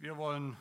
Wir wollen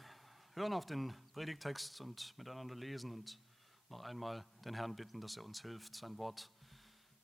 hören auf den Predigtext und miteinander lesen und noch einmal den Herrn bitten, dass er uns hilft, sein Wort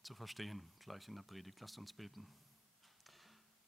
zu verstehen, gleich in der Predigt. Lasst uns beten.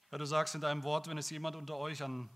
Herr, du sagst in deinem Wort, wenn es jemand unter euch an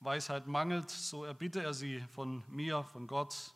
Weisheit mangelt, so erbitte er sie von mir, von Gott,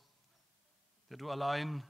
der du allein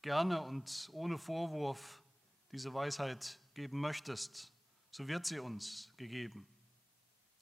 gerne und ohne Vorwurf diese Weisheit geben möchtest, so wird sie uns gegeben.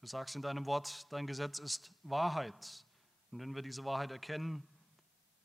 Du sagst in deinem Wort, dein Gesetz ist Wahrheit. Und wenn wir diese Wahrheit erkennen,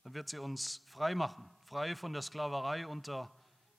dann wird sie uns frei machen, frei von der Sklaverei unter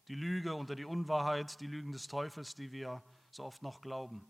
die Lüge, unter die Unwahrheit, die Lügen des Teufels, die wir so oft noch glauben.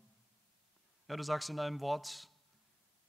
Ja, du sagst in deinem Wort,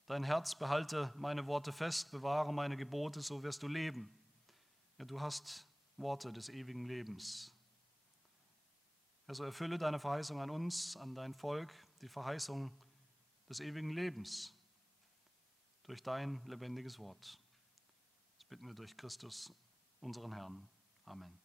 dein Herz behalte meine Worte fest, bewahre meine Gebote, so wirst du leben. Ja, du hast Worte des ewigen Lebens. Ja, so erfülle deine Verheißung an uns, an dein Volk, die Verheißung des ewigen Lebens durch dein lebendiges Wort. Das bitten wir durch Christus, unseren Herrn. Amen.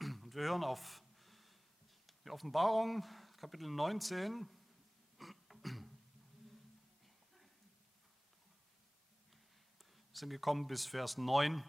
Und wir hören auf die Offenbarung, Kapitel 19. Wir sind gekommen bis Vers 9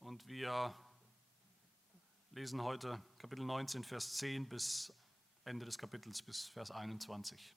und wir lesen heute Kapitel 19, Vers 10 bis Ende des Kapitels bis Vers 21.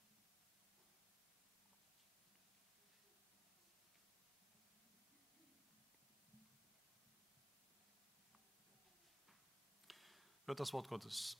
Hört das Wort Gottes.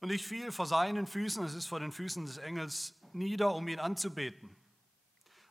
Und ich fiel vor seinen Füßen, es ist vor den Füßen des Engels, nieder, um ihn anzubeten.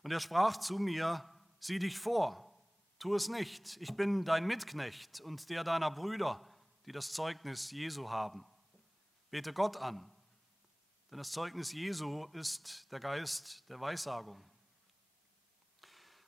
Und er sprach zu mir, sieh dich vor, tu es nicht, ich bin dein Mitknecht und der deiner Brüder, die das Zeugnis Jesu haben. Bete Gott an, denn das Zeugnis Jesu ist der Geist der Weissagung.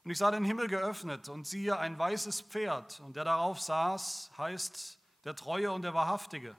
Und ich sah den Himmel geöffnet und siehe ein weißes Pferd, und der darauf saß, heißt der Treue und der Wahrhaftige.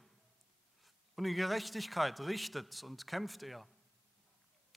Und in Gerechtigkeit richtet und kämpft er.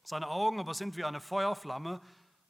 Seine Augen aber sind wie eine Feuerflamme,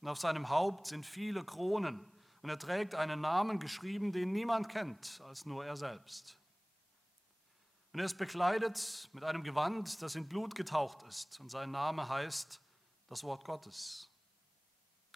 und auf seinem Haupt sind viele Kronen. Und er trägt einen Namen geschrieben, den niemand kennt, als nur er selbst. Und er ist bekleidet mit einem Gewand, das in Blut getaucht ist. Und sein Name heißt das Wort Gottes.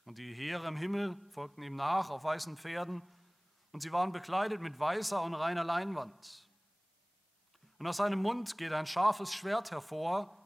Und die Heere im Himmel folgten ihm nach auf weißen Pferden. Und sie waren bekleidet mit weißer und reiner Leinwand. Und aus seinem Mund geht ein scharfes Schwert hervor,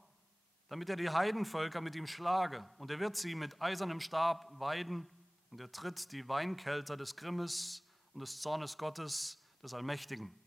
damit er die Heidenvölker mit ihm schlage. Und er wird sie mit eisernem Stab weiden. Und er tritt die Weinkelter des Grimmes und des Zornes Gottes, des Allmächtigen.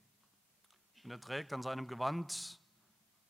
Und er trägt an seinem Gewand,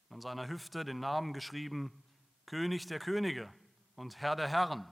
an seiner Hüfte den Namen geschrieben, König der Könige und Herr der Herren.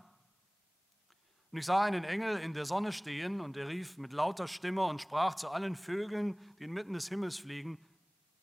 Und ich sah einen Engel in der Sonne stehen, und er rief mit lauter Stimme und sprach zu allen Vögeln, die inmitten des Himmels fliegen,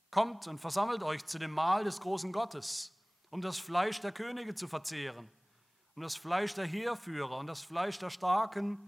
Kommt und versammelt euch zu dem Mahl des großen Gottes, um das Fleisch der Könige zu verzehren, um das Fleisch der Heerführer und das Fleisch der Starken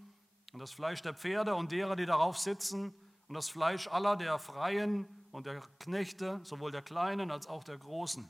und das Fleisch der Pferde und derer, die darauf sitzen, und das Fleisch aller der Freien und der Knechte, sowohl der Kleinen als auch der Großen.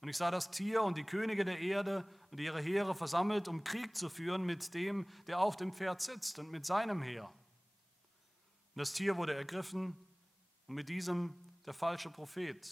Und ich sah das Tier und die Könige der Erde und ihre Heere versammelt, um Krieg zu führen mit dem, der auf dem Pferd sitzt und mit seinem Heer. Und das Tier wurde ergriffen und mit diesem der falsche Prophet,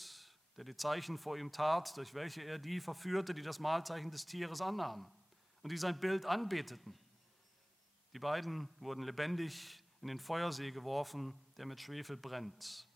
der die Zeichen vor ihm tat, durch welche er die verführte, die das Mahlzeichen des Tieres annahmen und die sein Bild anbeteten. Die beiden wurden lebendig in den Feuersee geworfen, der mit Schwefel brennt.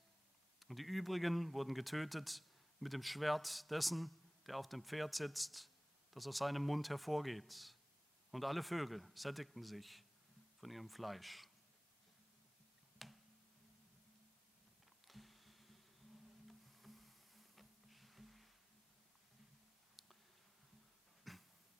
Und die übrigen wurden getötet mit dem Schwert dessen, der auf dem Pferd sitzt, das aus seinem Mund hervorgeht. Und alle Vögel sättigten sich von ihrem Fleisch.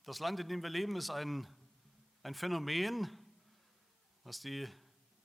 Das Land, in dem wir leben, ist ein, ein Phänomen, was die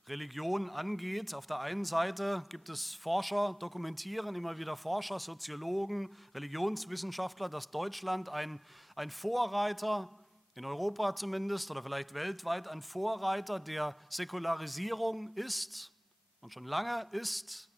Religion angeht. Auf der einen Seite gibt es Forscher, dokumentieren immer wieder Forscher, Soziologen, Religionswissenschaftler, dass Deutschland ein, ein Vorreiter, in Europa zumindest oder vielleicht weltweit, ein Vorreiter der Säkularisierung ist und schon lange ist.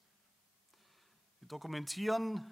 Sie dokumentieren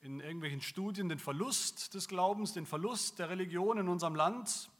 in irgendwelchen Studien den Verlust des Glaubens, den Verlust der Religion in unserem Land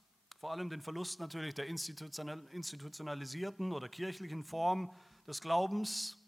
vor allem den Verlust natürlich der institutionalisierten oder kirchlichen Form des Glaubens.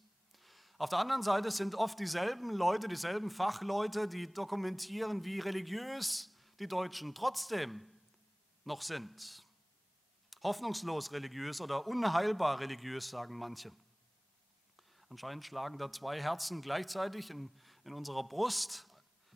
Auf der anderen Seite sind oft dieselben Leute, dieselben Fachleute, die dokumentieren, wie religiös die Deutschen trotzdem noch sind. Hoffnungslos religiös oder unheilbar religiös, sagen manche. Anscheinend schlagen da zwei Herzen gleichzeitig in, in unserer Brust.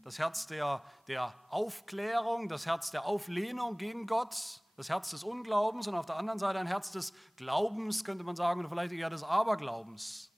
Das Herz der, der Aufklärung, das Herz der Auflehnung gegen Gott, das Herz des Unglaubens und auf der anderen Seite ein Herz des Glaubens, könnte man sagen, oder vielleicht eher des Aberglaubens,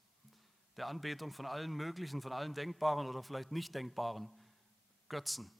der Anbetung von allen möglichen, von allen denkbaren oder vielleicht nicht denkbaren Götzen.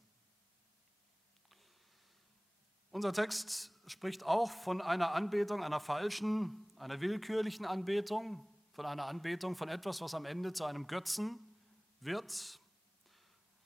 Unser Text spricht auch von einer Anbetung, einer falschen, einer willkürlichen Anbetung, von einer Anbetung von etwas, was am Ende zu einem Götzen wird.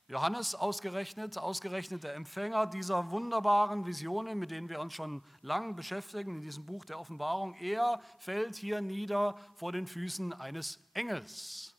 Johannes ausgerechnet, ausgerechnet der Empfänger dieser wunderbaren Visionen, mit denen wir uns schon lang beschäftigen in diesem Buch der Offenbarung, er fällt hier nieder vor den Füßen eines Engels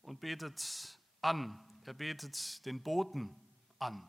und betet an. Er betet den Boten an.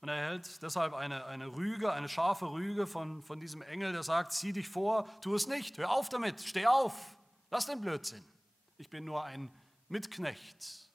Und er erhält deshalb eine, eine Rüge, eine scharfe Rüge von, von diesem Engel, der sagt, zieh dich vor, tu es nicht, hör auf damit, steh auf, lass den Blödsinn. Ich bin nur ein Mitknecht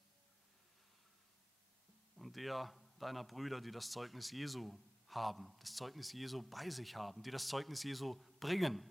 und der deiner Brüder, die das Zeugnis Jesu haben, das Zeugnis Jesu bei sich haben, die das Zeugnis Jesu bringen.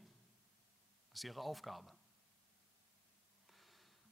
Das ist ihre Aufgabe.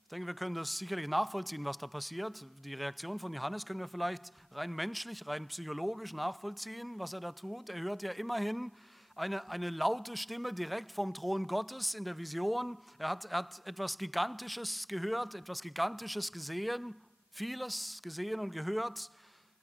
Ich denke, wir können das sicherlich nachvollziehen, was da passiert. Die Reaktion von Johannes können wir vielleicht rein menschlich, rein psychologisch nachvollziehen, was er da tut. Er hört ja immerhin eine, eine laute Stimme direkt vom Thron Gottes in der Vision. Er hat, er hat etwas Gigantisches gehört, etwas Gigantisches gesehen, vieles gesehen und gehört.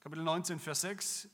Kapitel 19, Vers 6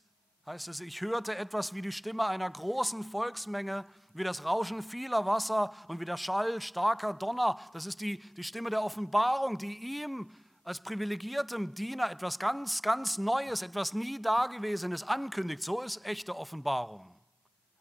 heißt es, ich hörte etwas wie die Stimme einer großen Volksmenge, wie das Rauschen vieler Wasser und wie der Schall starker Donner. Das ist die, die Stimme der Offenbarung, die ihm als privilegiertem Diener etwas ganz, ganz Neues, etwas nie Dagewesenes ankündigt. So ist echte Offenbarung.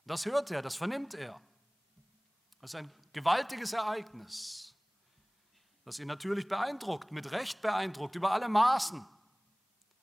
Das hört er, das vernimmt er. Das ist ein gewaltiges Ereignis, das ihn natürlich beeindruckt, mit Recht beeindruckt, über alle Maßen.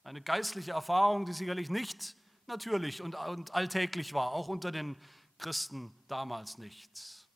Eine geistliche Erfahrung, die sicherlich nicht natürlich und, alltäglich war, auch unter den Christen damals nicht.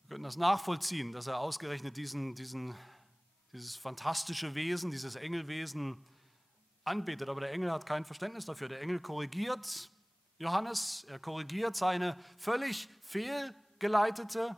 Wir können das nachvollziehen, dass er ausgerechnet diesen, diesen, dieses fantastische Wesen, dieses Engelwesen anbetet. Aber der Engel hat kein Verständnis dafür. Der Engel korrigiert Johannes, er korrigiert seine völlig fehlgeleitete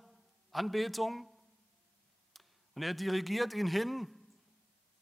Anbetung und er dirigiert ihn hin,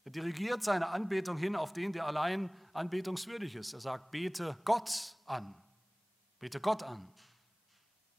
er dirigiert seine Anbetung hin auf den, der allein anbetungswürdig ist. Er sagt, bete Gott an. Bete Gott an,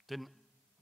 den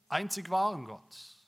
einzig wahren Gott.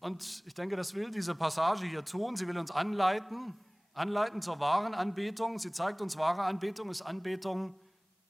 Und ich denke, das will diese Passage hier tun. Sie will uns anleiten, anleiten zur wahren Anbetung. Sie zeigt uns, wahre Anbetung ist Anbetung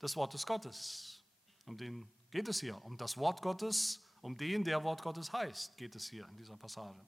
des Wortes Gottes. Um den geht es hier, um das Wort Gottes, um den, der Wort Gottes heißt, geht es hier in dieser Passage.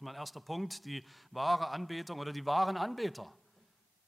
Mein erster Punkt, die wahre Anbetung oder die wahren Anbeter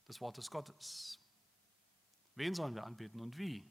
des Wortes Gottes. Wen sollen wir anbeten und wie?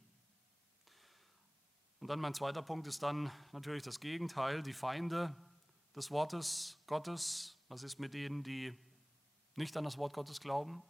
Und dann mein zweiter Punkt ist dann natürlich das Gegenteil, die Feinde des Wortes Gottes. Was ist mit denen, die nicht an das Wort Gottes glauben?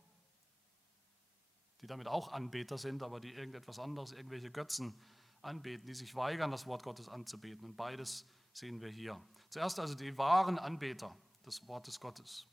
Die damit auch Anbeter sind, aber die irgendetwas anderes, irgendwelche Götzen anbeten, die sich weigern, das Wort Gottes anzubeten. Und beides sehen wir hier. Zuerst also die wahren Anbeter des Wortes Gottes.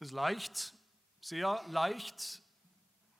Es ist leicht, sehr leicht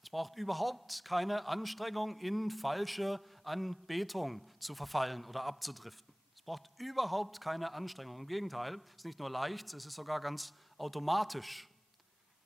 es braucht überhaupt keine Anstrengung, in falsche Anbetung zu verfallen oder abzudriften. Braucht überhaupt keine Anstrengung. Im Gegenteil, es ist nicht nur leicht, es ist sogar ganz automatisch.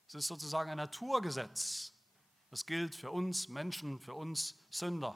Es ist sozusagen ein Naturgesetz. Das gilt für uns Menschen, für uns Sünder.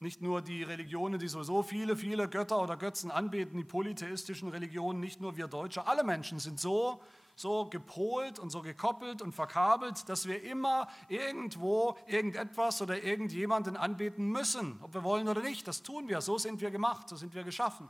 Nicht nur die Religionen, die sowieso viele, viele Götter oder Götzen anbeten, die polytheistischen Religionen, nicht nur wir Deutsche, alle Menschen sind so, so gepolt und so gekoppelt und verkabelt, dass wir immer irgendwo irgendetwas oder irgendjemanden anbeten müssen, ob wir wollen oder nicht. Das tun wir, so sind wir gemacht, so sind wir geschaffen.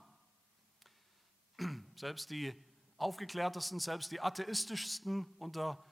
Selbst die aufgeklärtesten, selbst die atheistischsten unter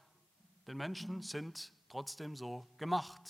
den Menschen sind trotzdem so gemacht.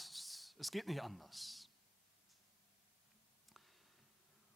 Es geht nicht anders.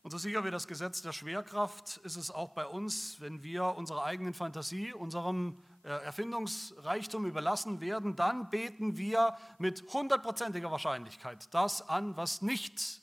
Und so sicher wie das Gesetz der Schwerkraft ist es auch bei uns, wenn wir unserer eigenen Fantasie, unserem äh, Erfindungsreichtum überlassen werden, dann beten wir mit hundertprozentiger Wahrscheinlichkeit das an, was nicht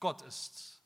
Gott ist,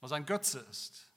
was ein Götze ist,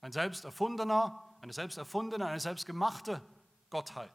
ein selbst erfundener, eine selbst eine selbstgemachte Gottheit,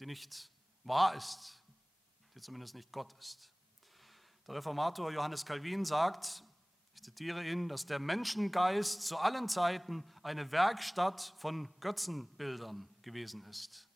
die nicht wahr ist, die zumindest nicht Gott ist. Der Reformator Johannes Calvin sagt, ich zitiere ihn, dass der Menschengeist zu allen Zeiten eine Werkstatt von Götzenbildern gewesen ist.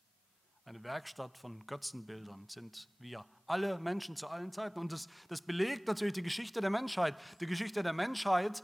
Eine Werkstatt von Götzenbildern sind wir, alle Menschen zu allen Zeiten. Und das, das belegt natürlich die Geschichte der Menschheit. Die Geschichte der Menschheit,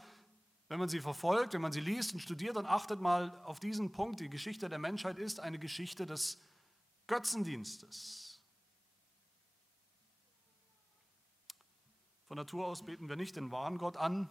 wenn man sie verfolgt, wenn man sie liest und studiert, dann achtet mal auf diesen Punkt. Die Geschichte der Menschheit ist eine Geschichte des Götzendienstes. Von Natur aus beten wir nicht den wahren Gott an,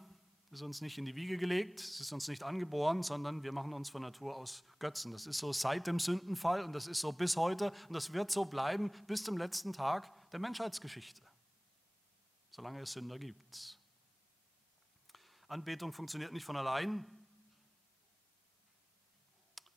ist uns nicht in die Wiege gelegt, es ist uns nicht angeboren, sondern wir machen uns von Natur aus Götzen. Das ist so seit dem Sündenfall und das ist so bis heute und das wird so bleiben bis zum letzten Tag der Menschheitsgeschichte, solange es Sünder gibt. Anbetung funktioniert nicht von allein.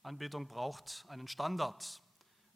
Anbetung braucht einen Standard.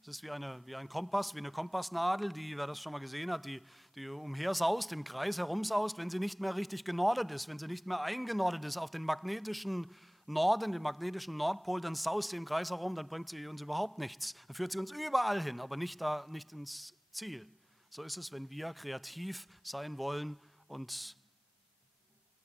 Es ist wie, eine, wie ein Kompass, wie eine Kompassnadel, die, wer das schon mal gesehen hat, die, die umhersaust, im Kreis herumsaust, wenn sie nicht mehr richtig genordet ist, wenn sie nicht mehr eingenordet ist auf den magnetischen Norden, den magnetischen Nordpol, dann saust sie im Kreis herum, dann bringt sie uns überhaupt nichts. Dann führt sie uns überall hin, aber nicht, da, nicht ins Ziel. So ist es, wenn wir kreativ sein wollen und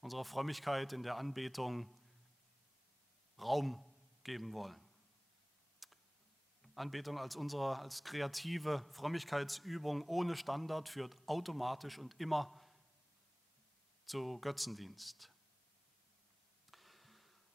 unserer Frömmigkeit in der Anbetung Raum geben wollen. Anbetung als unsere als kreative Frömmigkeitsübung ohne Standard führt automatisch und immer zu Götzendienst.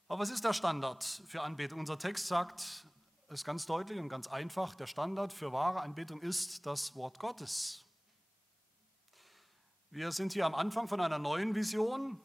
Aber was ist der Standard für Anbetung? Unser Text sagt es ganz deutlich und ganz einfach, der Standard für wahre Anbetung ist das Wort Gottes. Wir sind hier am Anfang von einer neuen Vision,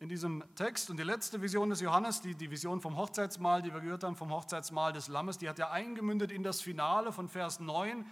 in diesem Text. Und die letzte Vision des Johannes, die, die Vision vom Hochzeitsmahl, die wir gehört haben, vom Hochzeitsmahl des Lammes, die hat ja eingemündet in das Finale von Vers 9,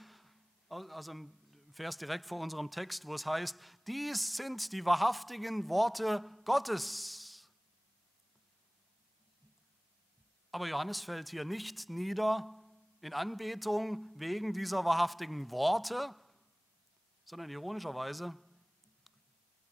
also im Vers direkt vor unserem Text, wo es heißt, dies sind die wahrhaftigen Worte Gottes. Aber Johannes fällt hier nicht nieder in Anbetung wegen dieser wahrhaftigen Worte, sondern ironischerweise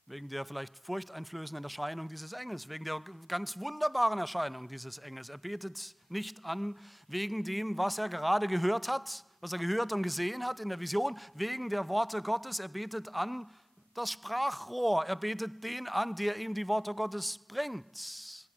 wegen der vielleicht furchteinflößenden Erscheinung dieses Engels, wegen der ganz wunderbaren Erscheinung dieses Engels. Er betet nicht an wegen dem, was er gerade gehört hat, was er gehört und gesehen hat in der Vision, wegen der Worte Gottes. Er betet an das Sprachrohr. Er betet den an, der ihm die Worte Gottes bringt,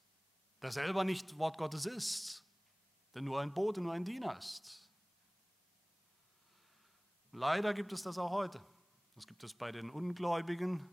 der selber nicht Wort Gottes ist, der nur ein Bote, nur ein Diener ist. Leider gibt es das auch heute. Das gibt es bei den Ungläubigen,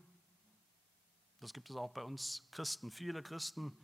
das gibt es auch bei uns Christen. Viele Christen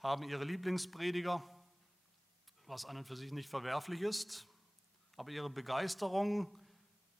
haben ihre Lieblingsprediger, was an und für sich nicht verwerflich ist, aber ihre Begeisterung,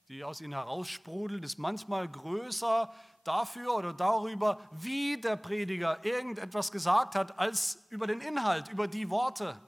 die aus ihnen heraussprudelt, ist manchmal größer dafür oder darüber, wie der Prediger irgendetwas gesagt hat, als über den Inhalt, über die Worte,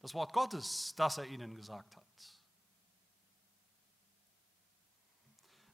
das Wort Gottes, das er ihnen gesagt hat.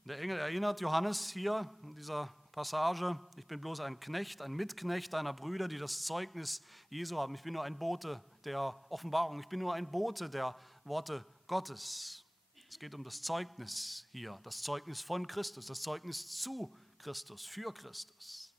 Der Engel erinnert Johannes hier in dieser Passage, ich bin bloß ein Knecht, ein Mitknecht deiner Brüder, die das Zeugnis Jesu haben. Ich bin nur ein Bote der Offenbarung, ich bin nur ein Bote der Worte Gottes. Es geht um das Zeugnis hier, das Zeugnis von Christus, das Zeugnis zu Christus, für Christus.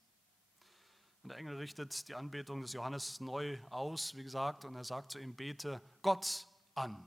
Und der Engel richtet die Anbetung des Johannes neu aus, wie gesagt, und er sagt zu ihm, bete Gott an.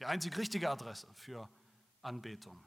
Die einzig richtige Adresse für Anbetung.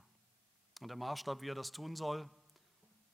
Und der Maßstab, wie er das tun soll,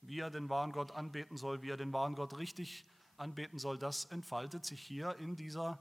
wie er den wahren Gott anbeten soll, wie er den wahren Gott richtig anbeten soll, das entfaltet sich hier in dieser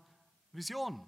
Vision.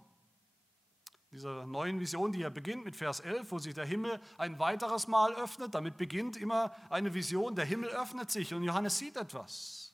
Dieser neuen Vision, die ja beginnt mit Vers 11, wo sich der Himmel ein weiteres Mal öffnet. Damit beginnt immer eine Vision. Der Himmel öffnet sich und Johannes sieht etwas.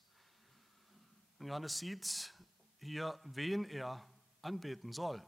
Und Johannes sieht hier, wen er anbeten soll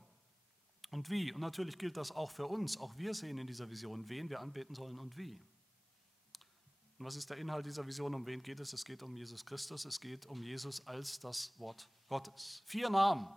und wie. Und natürlich gilt das auch für uns. Auch wir sehen in dieser Vision, wen wir anbeten sollen und wie. Und was ist der Inhalt dieser Vision? Um wen geht es? Es geht um Jesus Christus. Es geht um Jesus als das Wort Gottes. Vier Namen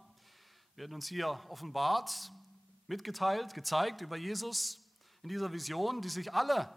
werden uns hier offenbart, mitgeteilt, gezeigt über Jesus in dieser Vision, die sich alle,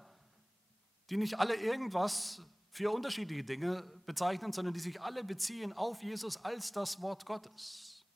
die nicht alle irgendwas vier unterschiedliche Dinge bezeichnen, sondern die sich alle beziehen auf Jesus als das Wort Gottes.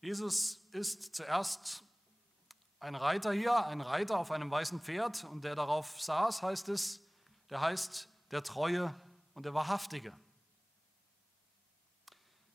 Jesus ist zuerst ein Reiter hier, ein Reiter auf einem weißen Pferd und der darauf saß, heißt es, der heißt der Treue und der Wahrhaftige.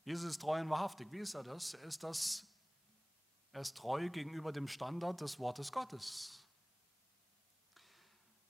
Jesus ist treu und wahrhaftig. Wie ist er das? Er ist das, er ist treu gegenüber dem Standard des Wortes Gottes.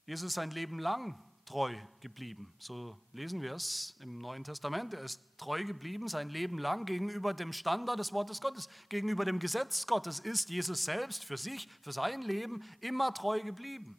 Jesus ist sein Leben lang treu geblieben. So lesen wir es im Neuen Testament. Er ist treu geblieben sein Leben lang gegenüber dem Standard des Wortes Gottes, gegenüber dem Gesetz Gottes ist Jesus selbst für sich, für sein Leben immer treu geblieben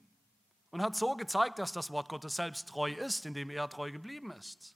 und hat so gezeigt, dass das Wort Gottes selbst treu ist, indem er treu geblieben ist.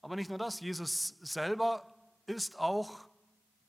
Aber nicht nur das, Jesus selber ist auch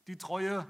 die Treue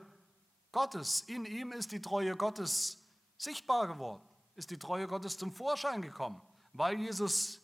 Gottes. In ihm ist die Treue Gottes sichtbar geworden, ist die Treue Gottes zum Vorschein gekommen, weil Jesus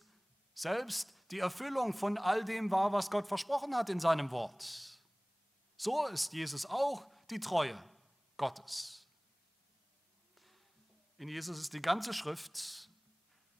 selbst die Erfüllung von all dem war, was Gott versprochen hat in seinem Wort. So ist Jesus auch die Treue Gottes. In Jesus ist die ganze Schrift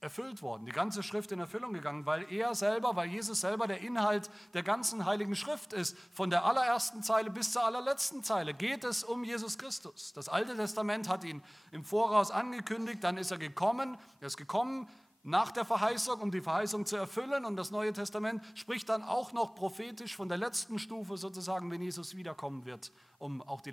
erfüllt worden, die ganze Schrift in Erfüllung gegangen, weil er selber, weil Jesus selber der Inhalt der ganzen heiligen Schrift ist. Von der allerersten Zeile bis zur allerletzten Zeile geht es um Jesus Christus. Das Alte Testament hat ihn im Voraus angekündigt, dann ist er gekommen, er ist gekommen nach der Verheißung, um die Verheißung zu erfüllen und das Neue Testament spricht dann auch noch prophetisch von der letzten Stufe sozusagen, wenn Jesus wiederkommen wird, um auch die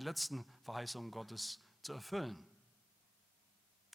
letzten Verheißungen Gottes zu erfüllen.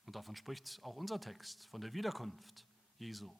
Und davon spricht auch unser Text, von der Wiederkunft Jesu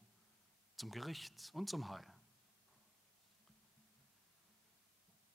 zum Gericht und zum Heil.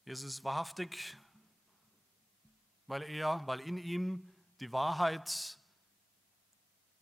Jesus ist wahrhaftig, weil er, weil in ihm die Wahrheit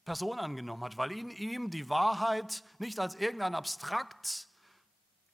Person angenommen hat, weil in ihm die Wahrheit nicht als irgendein Abstrakt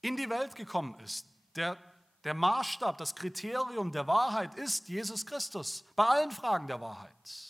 in die Welt gekommen ist. Der, der Maßstab, das Kriterium der Wahrheit ist Jesus Christus bei allen Fragen der Wahrheit.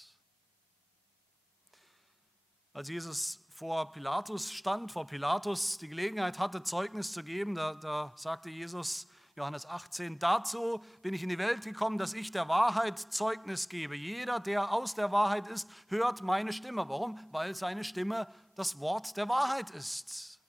Als Jesus vor Pilatus stand, vor Pilatus die Gelegenheit hatte, Zeugnis zu geben, da, da sagte Jesus, Johannes 18, dazu bin ich in die Welt gekommen, dass ich der Wahrheit Zeugnis gebe. Jeder, der aus der Wahrheit ist, hört meine Stimme. Warum? Weil seine Stimme das Wort der Wahrheit ist.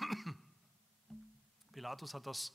Pilatus hat das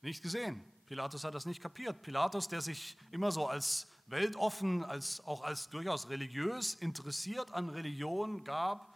nicht gesehen. Pilatus hat das nicht kapiert. Pilatus, der sich immer so als weltoffen, als, auch als durchaus religiös interessiert an Religion gab,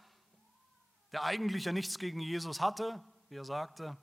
der eigentlich ja nichts gegen Jesus hatte, wie er sagte,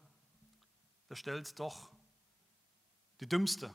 der stellt doch die dümmste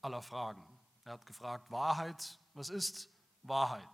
aller Fragen. Er hat gefragt, Wahrheit, was ist Wahrheit?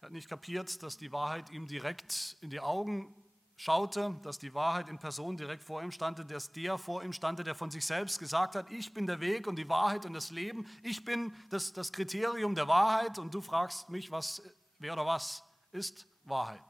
Er hat nicht kapiert, dass die Wahrheit ihm direkt in die Augen schaute, dass die Wahrheit in Person direkt vor ihm stand, dass der vor ihm stand, der von sich selbst gesagt hat, ich bin der Weg und die Wahrheit und das Leben, ich bin das, das Kriterium der Wahrheit und du fragst mich, was, wer oder was ist Wahrheit.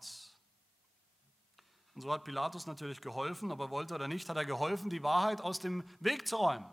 Und so hat Pilatus natürlich geholfen, aber wollte oder nicht, hat er geholfen, die Wahrheit aus dem Weg zu räumen.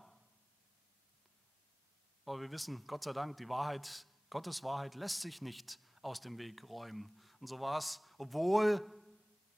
Aber wir wissen, Gott sei Dank, die Wahrheit, Gottes Wahrheit lässt sich nicht aus dem Weg räumen. Und so war es, obwohl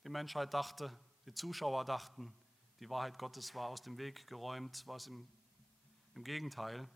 die Menschheit dachte, die Zuschauer dachten, die Wahrheit Gottes war aus dem Weg geräumt, war es im, im Gegenteil.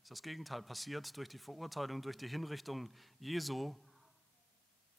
Ist das Gegenteil passiert durch die Verurteilung, durch die Hinrichtung Jesu,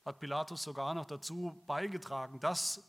hat Pilatus sogar noch dazu beigetragen, dass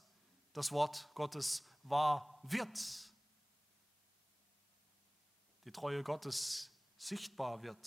das Wort Gottes wahr wird. Die Treue Gottes sichtbar wird.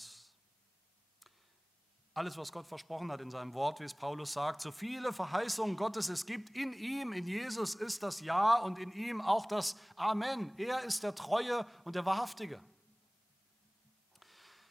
Alles, was Gott versprochen hat in seinem Wort, wie es Paulus sagt, so viele Verheißungen Gottes es gibt, in ihm, in Jesus ist das Ja und in ihm auch das Amen. Er ist der Treue und der Wahrhaftige.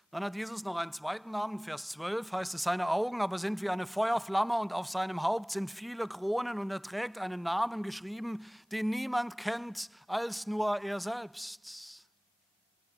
Dann hat Jesus noch einen zweiten Namen, Vers 12 heißt es, seine Augen aber sind wie eine Feuerflamme und auf seinem Haupt sind viele Kronen und er trägt einen Namen geschrieben, den niemand kennt als nur er selbst.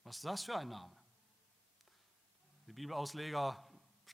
Was ist das für ein Name? Die Bibelausleger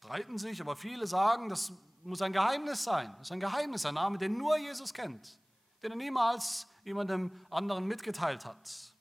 streiten sich, aber viele sagen, das muss ein Geheimnis sein. Das ist ein Geheimnis, ein Name, den nur Jesus kennt, den er niemals jemandem anderen mitgeteilt hat.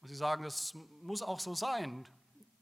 Und sie sagen, das muss auch so sein.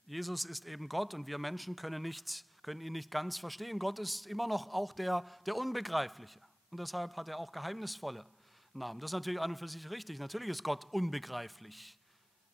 Jesus ist eben Gott und wir Menschen können, nicht, können ihn nicht ganz verstehen. Gott ist immer noch auch der, der Unbegreifliche. Und deshalb hat er auch geheimnisvolle Namen. Das ist natürlich an und für sich richtig. Natürlich ist Gott unbegreiflich.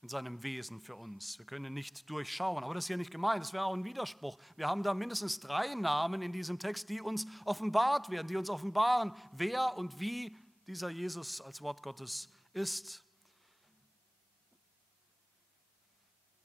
In seinem Wesen für uns. Wir können nicht durchschauen, aber das ist hier nicht gemeint, das wäre auch ein Widerspruch. Wir haben da mindestens drei Namen in diesem Text, die uns offenbart werden, die uns offenbaren, wer und wie dieser Jesus als Wort Gottes ist.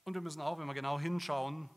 Und wir müssen auch, wenn wir genau hinschauen,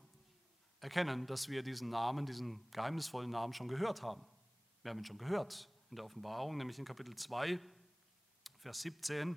erkennen, dass wir diesen Namen, diesen geheimnisvollen Namen schon gehört haben. Wir haben ihn schon gehört in der Offenbarung, nämlich in Kapitel 2, Vers 17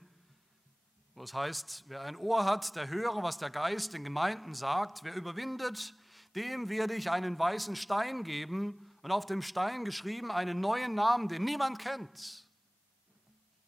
wo es heißt, wer ein Ohr hat, der höre, was der Geist den Gemeinden sagt. Wer überwindet, dem werde ich einen weißen Stein geben und auf dem Stein geschrieben einen neuen Namen, den niemand kennt,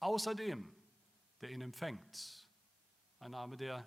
außer dem, der ihn empfängt. Ein Name, der,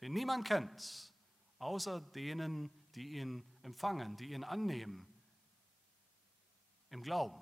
den niemand kennt, außer denen, die ihn empfangen, die ihn annehmen, im Glauben.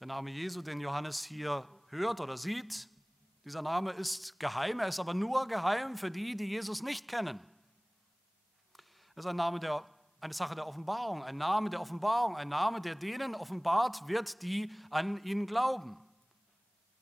Der Name Jesu, den Johannes hier hört oder sieht, dieser Name ist geheim, er ist aber nur geheim für die, die Jesus nicht kennen. Er ist ein Name der, eine Sache der Offenbarung, ein Name der Offenbarung, ein Name, der denen offenbart wird, die an ihn glauben.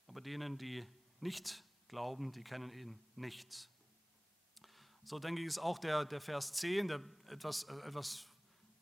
Aber denen, die nicht glauben, die kennen ihn nicht. So denke ich, ist auch der, der Vers 10, der etwas, etwas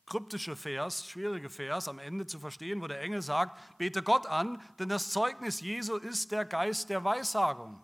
kryptische Vers, schwierige Vers am Ende zu verstehen, wo der Engel sagt, bete Gott an, denn das Zeugnis Jesu ist der Geist der Weissagung.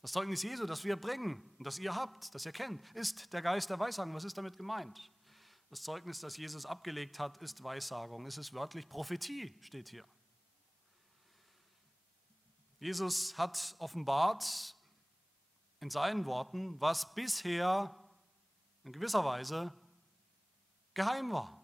Das Zeugnis Jesu, das wir bringen und das ihr habt, das ihr kennt, ist der Geist der Weissagung. Was ist damit gemeint? Das Zeugnis, das Jesus abgelegt hat, ist Weissagung. Es ist wörtlich Prophetie, steht hier. Jesus hat offenbart in seinen Worten, was bisher in gewisser Weise geheim war.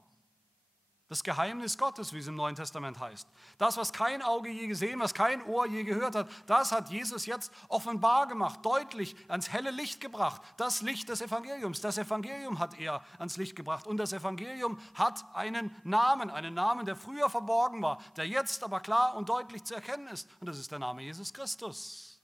Das Geheimnis Gottes, wie es im Neuen Testament heißt. Das, was kein Auge je gesehen, was kein Ohr je gehört hat, das hat Jesus jetzt offenbar gemacht, deutlich ans helle Licht gebracht. Das Licht des Evangeliums. Das Evangelium hat er ans Licht gebracht. Und das Evangelium hat einen Namen, einen Namen, der früher verborgen war, der jetzt aber klar und deutlich zu erkennen ist. Und das ist der Name Jesus Christus.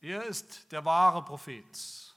Er ist der wahre Prophet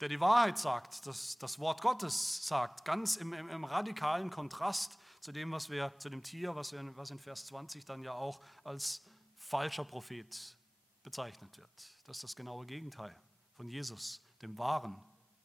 der die Wahrheit sagt, das, das Wort Gottes sagt, ganz im, im, im, radikalen Kontrast zu dem, was wir, zu dem Tier, was, wir, was in Vers 20 dann ja auch als falscher Prophet bezeichnet wird. Das ist das genaue Gegenteil von Jesus, dem wahren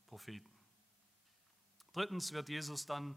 Propheten. Drittens wird Jesus dann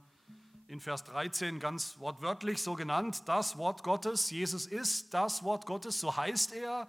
in Vers 13 ganz wortwörtlich so genannt, das Wort Gottes. Jesus ist das Wort Gottes, so heißt er.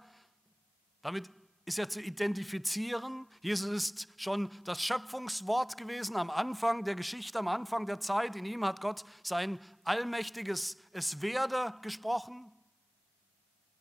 Damit ist ja zu identifizieren. Jesus ist schon das Schöpfungswort gewesen am Anfang der Geschichte, am Anfang der Zeit. In ihm hat Gott sein allmächtiges Es werde gesprochen,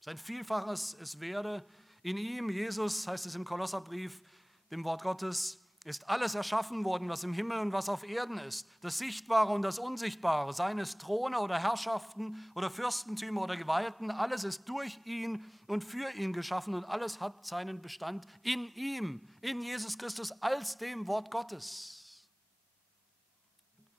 sein vielfaches Es werde. In ihm, Jesus, heißt es im Kolosserbrief, dem Wort Gottes, ist alles erschaffen worden, was im Himmel und was auf Erden ist, das Sichtbare und das Unsichtbare, seines Throne oder Herrschaften oder Fürstentümer oder Gewalten, alles ist durch ihn und für ihn geschaffen und alles hat seinen Bestand in ihm, in Jesus Christus als dem Wort Gottes.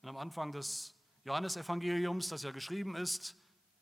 Und am Anfang des Johannesevangeliums, das ja geschrieben ist,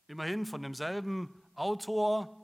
immerhin von demselben Autor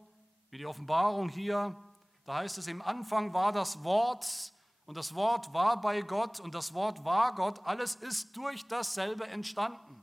wie die Offenbarung hier, da heißt es, im Anfang war das Wort, und das Wort war bei Gott und das Wort war Gott. Alles ist durch dasselbe entstanden.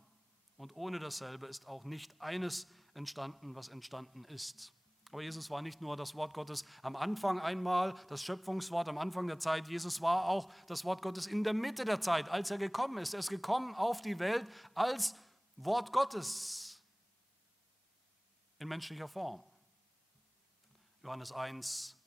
Und ohne dasselbe ist auch nicht eines entstanden, was entstanden ist. Aber Jesus war nicht nur das Wort Gottes am Anfang einmal, das Schöpfungswort am Anfang der Zeit. Jesus war auch das Wort Gottes in der Mitte der Zeit, als er gekommen ist. Er ist gekommen auf die Welt als Wort Gottes in menschlicher Form. Johannes 1,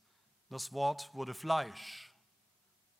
das Wort wurde Fleisch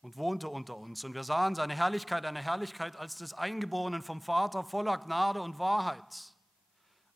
und wohnte unter uns. Und wir sahen seine Herrlichkeit, eine Herrlichkeit als des Eingeborenen vom Vater, voller Gnade und Wahrheit.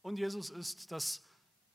Und Jesus ist das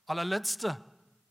allerletzte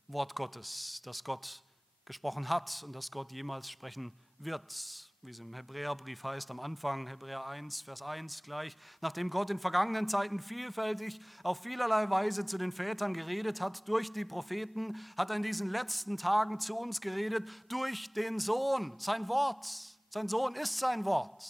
Wort Gottes, das Gott gesprochen hat und das Gott jemals sprechen wird wie es im Hebräerbrief heißt, am Anfang, Hebräer 1, Vers 1 gleich, nachdem Gott in vergangenen Zeiten vielfältig auf vielerlei Weise zu den Vätern geredet hat, durch die Propheten, hat er in diesen letzten Tagen zu uns geredet, durch den Sohn, sein Wort. Sein Sohn ist sein Wort.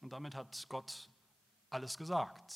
Und damit hat Gott alles gesagt.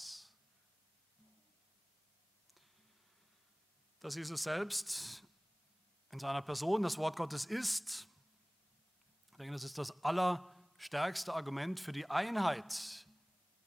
Dass Jesus selbst in seiner Person das Wort Gottes ist. Ich denke, das ist das allerstärkste Argument für die Einheit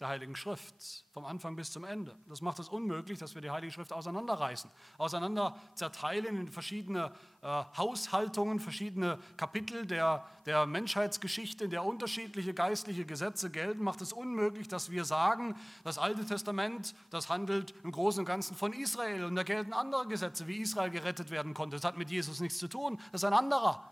der Heiligen Schrift, vom Anfang bis zum Ende. Das macht es unmöglich, dass wir die Heilige Schrift auseinanderreißen, auseinander zerteilen in verschiedene äh, Haushaltungen, verschiedene Kapitel der, der Menschheitsgeschichte, in der unterschiedliche geistliche Gesetze gelten, macht es unmöglich, dass wir sagen, das Alte Testament, das handelt im Großen und Ganzen von Israel und da gelten andere Gesetze, wie Israel gerettet werden konnte. Das hat mit Jesus nichts zu tun, das ist ein anderer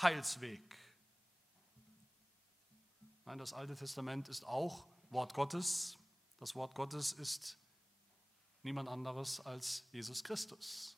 Heilsweg. Nein, das Alte Testament ist auch Wort Gottes. Das Wort Gottes ist niemand anderes als Jesus Christus.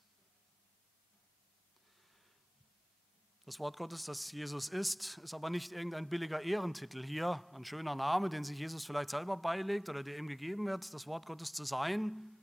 Das Wort Gottes, das Jesus ist, ist aber nicht irgendein billiger Ehrentitel hier, ein schöner Name, den sich Jesus vielleicht selber beilegt oder der ihm gegeben wird. Das Wort Gottes zu sein,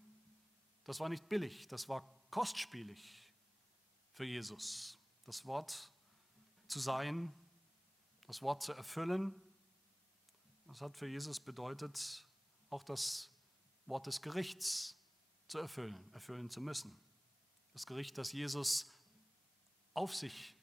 das war nicht billig, das war kostspielig für Jesus. Das Wort zu sein, das Wort zu erfüllen, das hat für Jesus bedeutet, auch das Wort des Gerichts zu erfüllen, erfüllen zu müssen. Das Gericht, das Jesus auf sich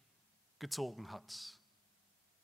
gezogen hat,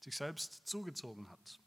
sich selbst zugezogen hat.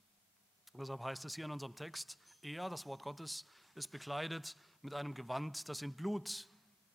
Und deshalb heißt es hier in unserem Text, er, das Wort Gottes, ist bekleidet mit einem Gewand, das in Blut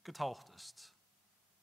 getaucht ist.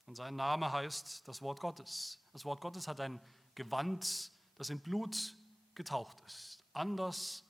Und sein Name heißt das Wort Gottes. Das Wort Gottes hat ein Gewand, das in Blut getaucht ist. Anders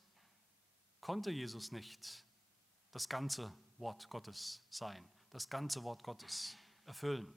konnte Jesus nicht das ganze Wort Gottes sein, das ganze Wort Gottes erfüllen.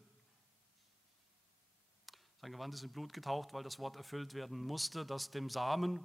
Sein Gewand ist in Blut getaucht, weil das Wort erfüllt werden musste, dass dem Samen,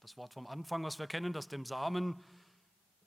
das Wort vom Anfang, was wir kennen, dass dem Samen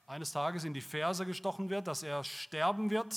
eines Tages in die Ferse gestochen wird, dass er sterben wird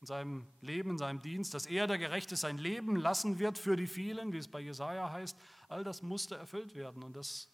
in seinem Leben, in seinem Dienst, dass er, der Gerechte, sein Leben lassen wird für die vielen, wie es bei Jesaja heißt, All das musste erfüllt werden und das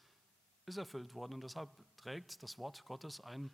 ist erfüllt worden und deshalb trägt das Wort Gottes ein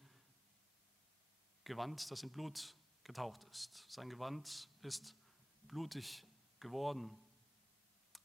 Gewand, das in Blut getaucht ist. Sein Gewand ist blutig geworden,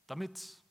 damit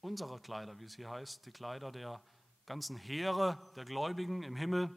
unsere Kleider, wie es hier heißt, die Kleider der ganzen Heere der Gläubigen im Himmel,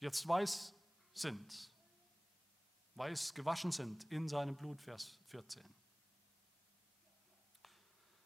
jetzt weiß sind, weiß gewaschen sind in seinem Blut, Vers 14.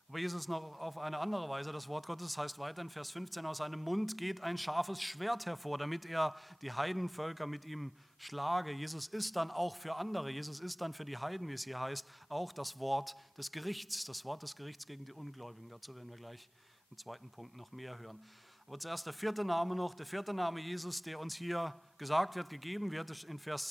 Aber Jesus noch auf eine andere Weise. Das Wort Gottes heißt weiter in Vers 15, aus seinem Mund geht ein scharfes Schwert hervor, damit er die Heidenvölker mit ihm schlage. Jesus ist dann auch für andere, Jesus ist dann für die Heiden, wie es hier heißt, auch das Wort des Gerichts, das Wort des Gerichts gegen die Ungläubigen. Dazu werden wir gleich im zweiten Punkt noch mehr hören. Aber zuerst der vierte Name noch, der vierte Name Jesus, der uns hier gesagt wird, gegeben wird, in Vers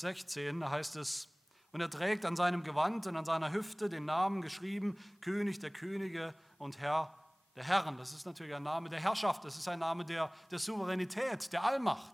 16, da heißt es, und er trägt an seinem Gewand und an seiner Hüfte den Namen geschrieben, König der Könige und Herr der Herren. Das ist natürlich ein Name der Herrschaft, das ist ein Name der, der Souveränität, der Allmacht.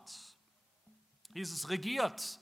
Jesus regiert.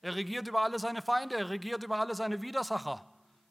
Er regiert über alle seine Feinde, er regiert über alle seine Widersacher.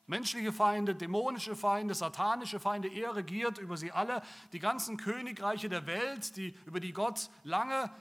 Menschliche Feinde, dämonische Feinde, satanische Feinde, er regiert über sie alle. Die ganzen Königreiche der Welt, die, über die Gott lange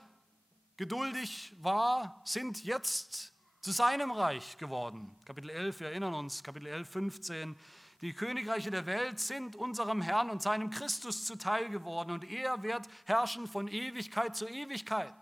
geduldig war, sind jetzt zu seinem Reich geworden. Kapitel 11, wir erinnern uns, Kapitel 11, 15. Die Königreiche der Welt sind unserem Herrn und seinem Christus zuteil geworden und er wird herrschen von Ewigkeit zu Ewigkeit.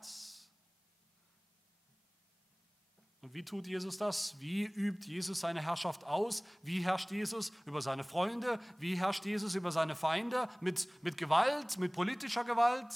Und wie tut Jesus das? Wie übt Jesus seine Herrschaft aus? Wie herrscht Jesus über seine Freunde? Wie herrscht Jesus über seine Feinde? Mit, mit Gewalt, mit politischer Gewalt,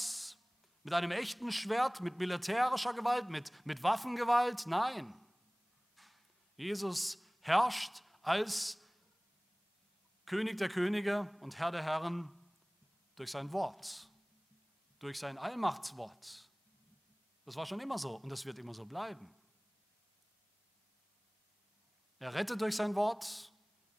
mit einem echten Schwert, mit militärischer Gewalt, mit, mit Waffengewalt? Nein. Jesus herrscht als König der Könige und Herr der Herren durch sein Wort, durch sein Allmachtswort. Das war schon immer so und das wird immer so bleiben. Er rettet durch sein Wort,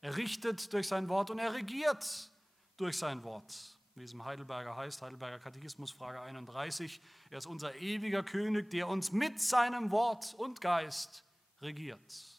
er richtet durch sein Wort und er regiert durch sein Wort. Wie es im Heidelberger heißt, Heidelberger Katechismus, Frage 31. Er ist unser ewiger König, der uns mit seinem Wort und Geist regiert.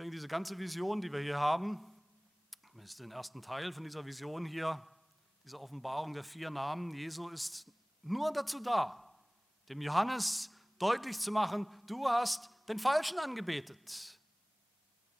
Ich diese ganze Vision, die wir hier haben, ist den ersten Teil von dieser Vision hier, diese Offenbarung der vier Namen Jesu, ist nur dazu da, dem Johannes deutlich zu machen, du hast den Falschen angebetet.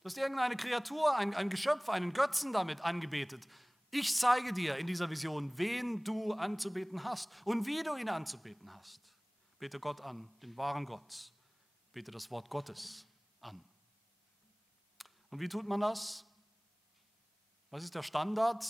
Du hast irgendeine Kreatur, ein, ein Geschöpf, einen Götzen damit angebetet. Ich zeige dir in dieser Vision, wen du anzubeten hast und wie du ihn anzubeten hast. Bete Gott an, den wahren Gott. Bete das Wort Gottes an. Und wie tut man das? Was ist der Standard?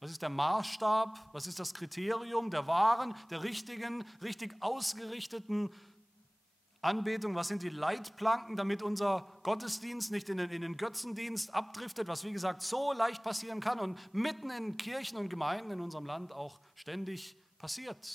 Was ist der Maßstab? Was ist das Kriterium der wahren, der richtigen, richtig ausgerichteten Anbetung? Was sind die Leitplanken, damit unser Gottesdienst nicht in den, in den Götzendienst abdriftet, was wie gesagt so leicht passieren kann und mitten in Kirchen und Gemeinden in unserem Land auch ständig passiert?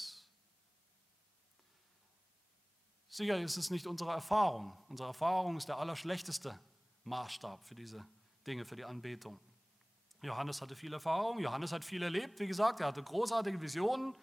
Sicher ist es nicht unsere Erfahrung. Unsere Erfahrung ist der allerschlechteste Maßstab für diese Dinge, für die Anbetung. Johannes hatte viel Erfahrung, Johannes hat viel erlebt, wie gesagt, er hatte großartige Visionen.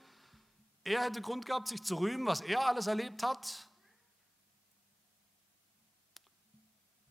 Er hätte Grund gehabt, sich zu rühmen, was er alles erlebt hat.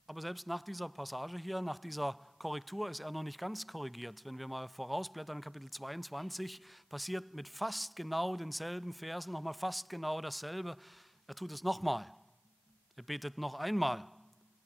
Aber selbst nach dieser Passage hier, nach dieser Korrektur, ist er noch nicht ganz korrigiert. Wenn wir mal vorausblättern, Kapitel 22, passiert mit fast genau denselben Versen nochmal fast genau dasselbe. Er tut es nochmal. Er betet noch einmal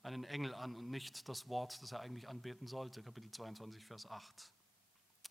einen Engel an und nicht das Wort, das er eigentlich anbeten sollte. Kapitel 22, Vers 8.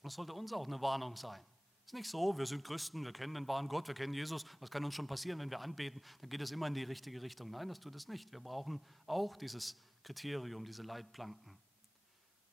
Das sollte uns auch eine Warnung sein. Es ist nicht so, wir sind Christen, wir kennen den wahren Gott, wir kennen Jesus. Was kann uns schon passieren, wenn wir anbeten? Dann geht es immer in die richtige Richtung. Nein, das tut es nicht. Wir brauchen auch dieses Kriterium, diese Leitplanken.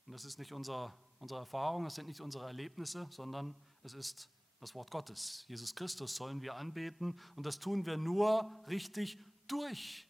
Und das ist nicht unser, unsere Erfahrung, das sind nicht unsere Erlebnisse, sondern es ist das Wort Gottes. Jesus Christus sollen wir anbeten und das tun wir nur richtig durch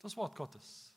das Wort Gottes.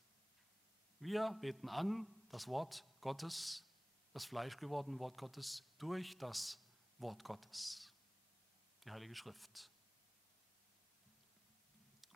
Wir beten an das Wort Gottes, das fleischgewordene Wort Gottes, durch das Wort Gottes, die Heilige Schrift.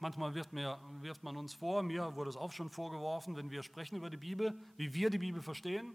Manchmal wirft, mir, wirft man uns vor, mir wurde es auch schon vorgeworfen, wenn wir sprechen über die Bibel, wie wir die Bibel verstehen,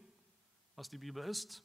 was die Bibel ist,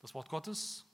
das Wort Gottes,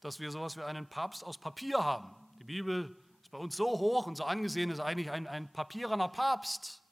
dass wir sowas wie einen Papst aus Papier haben. Die Bibel ist bei uns so hoch und so angesehen, ist eigentlich ein, ein papierener Papst.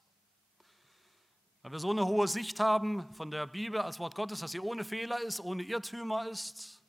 Weil wir so eine hohe Sicht haben von der Bibel als Wort Gottes, dass sie ohne Fehler ist, ohne Irrtümer ist,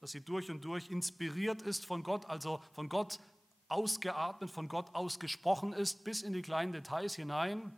dass sie durch und durch inspiriert ist von Gott, also von Gott ausgeatmet, von Gott ausgesprochen ist, bis in die kleinen Details hinein.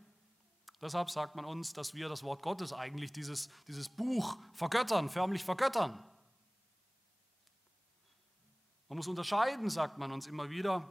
Deshalb sagt man uns, dass wir das Wort Gottes eigentlich, dieses, dieses Buch vergöttern, förmlich vergöttern. Man muss unterscheiden, sagt man uns immer wieder,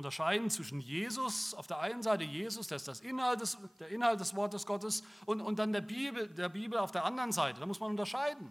unterscheiden zwischen Jesus, auf der einen Seite Jesus, das ist das Inhalt des, der Inhalt des Wortes Gottes, und, und dann der Bibel, der Bibel auf der anderen Seite. Da muss man unterscheiden.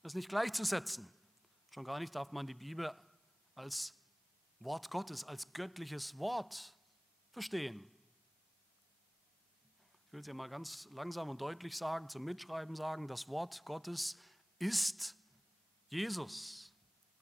Das ist nicht gleichzusetzen. Schon gar nicht darf man die Bibel als Wort Gottes, als göttliches Wort verstehen. Ich will es ja mal ganz langsam und deutlich sagen, zum Mitschreiben sagen, das Wort Gottes ist Jesus.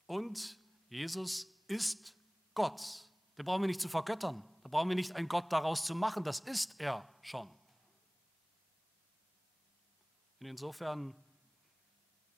Und Jesus ist Gott. Den brauchen wir nicht zu vergöttern. Da brauchen wir nicht einen Gott daraus zu machen. Das ist er schon. Und insofern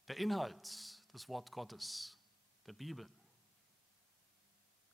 der Inhalt des Wort Gottes, der Bibel.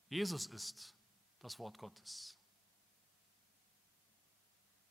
Jesus ist das Wort Gottes.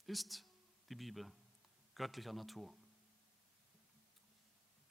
Ist die Bibel göttlicher Natur.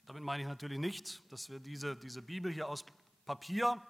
Damit meine ich natürlich nicht, dass wir diese, diese Bibel hier aus Papier,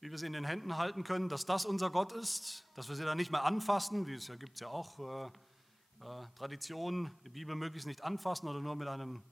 wie wir sie in den Händen halten können, dass das unser Gott ist, dass wir sie dann nicht mehr anfassen, wie es ja gibt ja auch äh, äh, Traditionen, die Bibel möglichst nicht anfassen oder nur mit einem,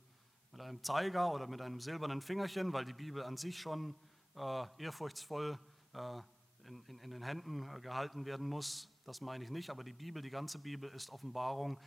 mit einem Zeiger oder mit einem silbernen Fingerchen, weil die Bibel an sich schon äh, ehrfurchtsvoll äh, in, in, in den Händen äh, gehalten werden muss. Das meine ich nicht, aber die Bibel, die ganze Bibel ist Offenbarung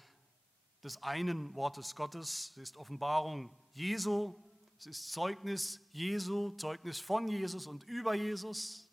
des einen Wortes Gottes. Sie ist Offenbarung Jesu. Es ist Zeugnis Jesu, Zeugnis von Jesus und über Jesus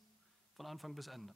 von Anfang bis Ende.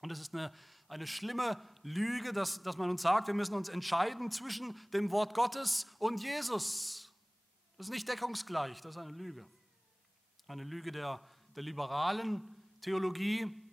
Und es ist eine, eine schlimme Lüge, dass, dass man uns sagt, wir müssen uns entscheiden zwischen dem Wort Gottes und Jesus. Das ist nicht deckungsgleich, das ist eine Lüge. Eine Lüge der, der liberalen Theologie,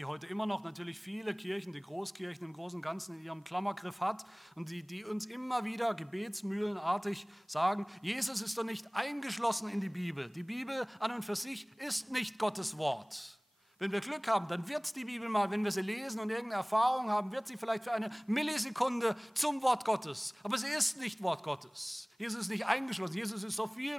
die heute immer noch natürlich viele Kirchen, die Großkirchen im Großen und Ganzen in ihrem Klammergriff hat und die, die uns immer wieder gebetsmühlenartig sagen, Jesus ist doch nicht eingeschlossen in die Bibel. Die Bibel an und für sich ist nicht Gottes Wort. Wenn wir Glück haben, dann wird die Bibel mal, wenn wir sie lesen und irgendeine Erfahrung haben, wird sie vielleicht für eine Millisekunde zum Wort Gottes. Aber sie ist nicht Wort Gottes. Jesus ist nicht eingeschlossen. Jesus ist so viel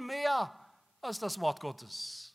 mehr als das Wort Gottes.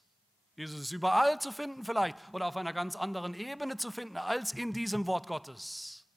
Jesus ist überall zu finden vielleicht oder auf einer ganz anderen Ebene zu finden als in diesem Wort Gottes.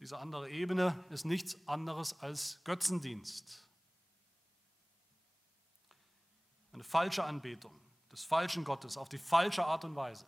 Diese andere Ebene ist nichts anderes als Götzendienst. Eine falsche Anbetung des falschen Gottes auf die falsche Art und Weise.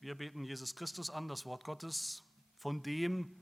Wir beten Jesus Christus an, das Wort Gottes, von dem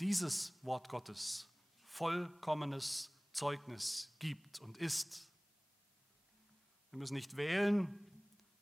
dieses Wort Gottes vollkommenes Zeugnis gibt und ist. Wir müssen nicht wählen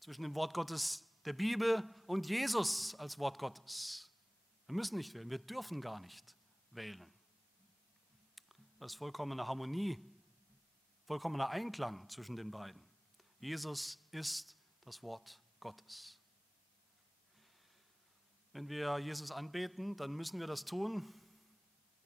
zwischen dem Wort Gottes der Bibel und Jesus als Wort Gottes. Wir müssen nicht wählen, wir dürfen gar nicht wählen. Das ist vollkommene Harmonie, vollkommener Einklang zwischen den beiden. Jesus ist das Wort Gottes. Wenn wir Jesus anbeten, dann müssen wir das tun,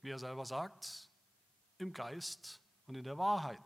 wie er selber sagt, im Geist und in der Wahrheit.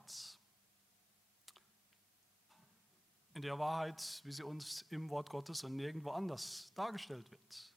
In der Wahrheit, wie sie uns im Wort Gottes und nirgendwo anders dargestellt wird.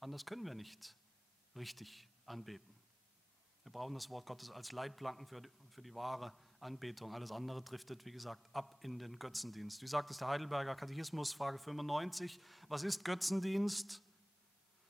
Anders können wir nicht richtig anbeten. Wir brauchen das Wort Gottes als Leitplanken für die, für die wahre Anbetung. Alles andere driftet, wie gesagt, ab in den Götzendienst. Wie sagt es der Heidelberger Katechismus, Frage 95, was ist Götzendienst?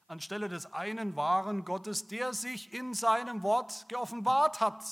Anstelle des einen wahren Gottes, der sich in seinem Wort geoffenbart hat.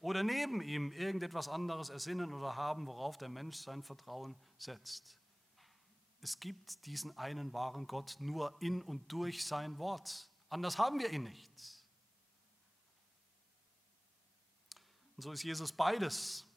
Oder neben ihm irgendetwas anderes ersinnen oder haben, worauf der Mensch sein Vertrauen setzt. Es gibt diesen einen wahren Gott nur in und durch sein Wort. Anders haben wir ihn nicht. Und so ist Jesus beides.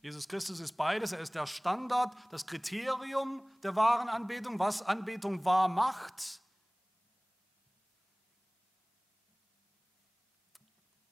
Jesus Christus ist beides. Er ist der Standard, das Kriterium der wahren Anbetung, was Anbetung wahr macht.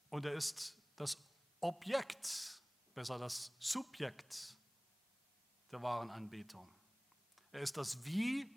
Und er ist das Objekt, besser das Subjekt der wahren Anbetung. Er ist das Wie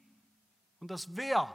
und das Wer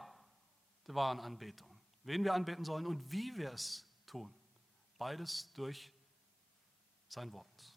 der wahren Anbetung. Wen wir anbeten sollen und wie wir es tun. Beides durch sein Wort.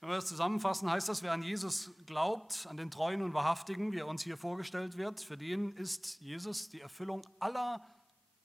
Wenn wir das zusammenfassen, heißt das, wer an Jesus glaubt, an den Treuen und Wahrhaftigen, wie er uns hier vorgestellt wird, für den ist Jesus die Erfüllung aller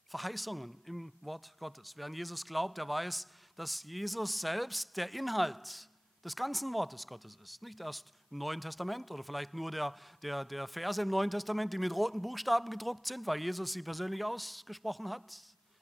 Verheißungen im Wort Gottes. Wer an Jesus glaubt, der weiß, dass Jesus selbst der Inhalt des ganzen Wortes Gottes ist. Nicht erst im Neuen Testament oder vielleicht nur der, der, der Verse im Neuen Testament, die mit roten Buchstaben gedruckt sind, weil Jesus sie persönlich ausgesprochen hat.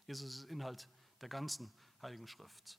Jesus ist Inhalt der ganzen Heiligen Schrift.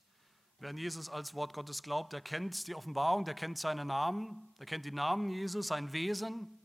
Wer an Jesus als Wort Gottes glaubt, der kennt die Offenbarung, der kennt seine Namen, der kennt die Namen Jesus, sein Wesen.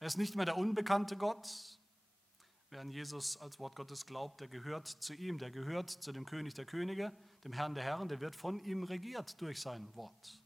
Er ist nicht mehr der unbekannte Gott. Wer an Jesus als Wort Gottes glaubt, der gehört zu ihm, der gehört zu dem König der Könige, dem Herrn der Herren, der wird von ihm regiert durch sein Wort.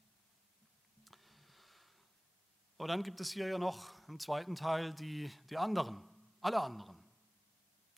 Aber dann gibt es hier ja noch im zweiten Teil die, die anderen, alle anderen.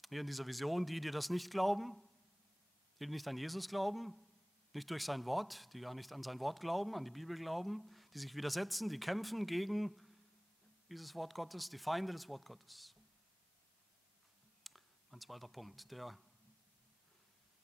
Hier in dieser Vision, die, die das nicht glauben, die nicht an Jesus glauben, nicht durch sein Wort, die gar nicht an sein Wort glauben, an die Bibel glauben, die sich widersetzen, die kämpfen gegen dieses Wort Gottes, die Feinde des Wort Gottes. Ein zweiter Punkt, der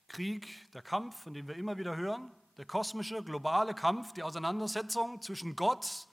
Krieg, der Kampf, von dem wir immer wieder hören, der kosmische, globale Kampf, die Auseinandersetzung zwischen Gott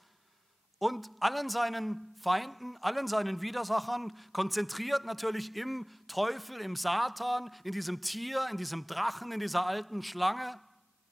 und allen seinen Feinden, allen seinen Widersachern, konzentriert natürlich im Teufel, im Satan, in diesem Tier, in diesem Drachen, in dieser alten Schlange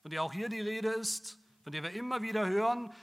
von der auch hier die Rede ist, von der wir immer wieder hören,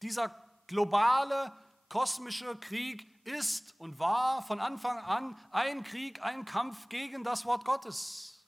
dieser globale kosmische Krieg ist und war von Anfang an ein Krieg, ein Kampf gegen das Wort Gottes.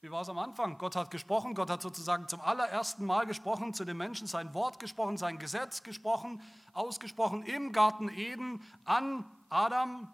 Wie war es am Anfang? Gott hat gesprochen, Gott hat sozusagen zum allerersten Mal gesprochen, zu den Menschen sein Wort gesprochen, sein Gesetz gesprochen, ausgesprochen im Garten Eden an Adam.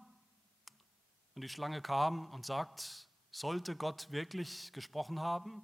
Und die Schlange kam und sagt, sollte Gott wirklich gesprochen haben?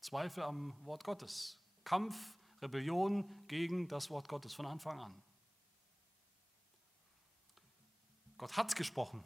Zweifel am Wort Gottes. Kampf, Rebellion gegen das Wort Gottes von Anfang an. Gott hat gesprochen.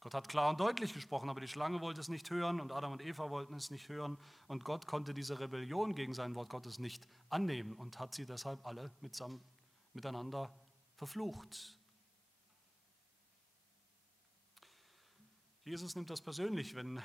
Gott hat klar und deutlich gesprochen, aber die Schlange wollte es nicht hören und Adam und Eva wollten es nicht hören und Gott konnte diese Rebellion gegen sein Wort Gottes nicht annehmen und hat sie deshalb alle miteinander verflucht. Jesus nimmt das persönlich, wenn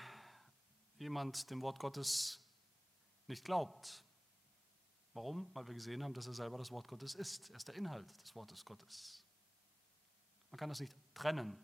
jemand dem Wort Gottes nicht glaubt. Warum? Weil wir gesehen haben, dass er selber das Wort Gottes ist. Er ist der Inhalt des Wortes Gottes. Man kann das nicht trennen,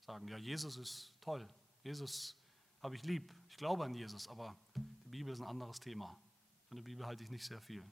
sagen, ja, Jesus ist toll, Jesus habe ich lieb, ich glaube an Jesus, aber die Bibel ist ein anderes Thema. Von der Bibel halte ich nicht sehr viel.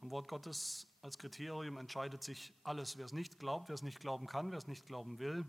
Am Wort Gottes als Kriterium entscheidet sich alles. Wer es nicht glaubt, wer es nicht glauben kann, wer es nicht glauben will,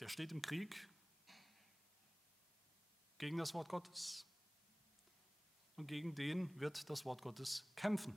der steht im Krieg gegen das Wort Gottes. Und gegen den wird das Wort Gottes kämpfen.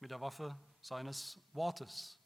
mit der Waffe seines Wortes,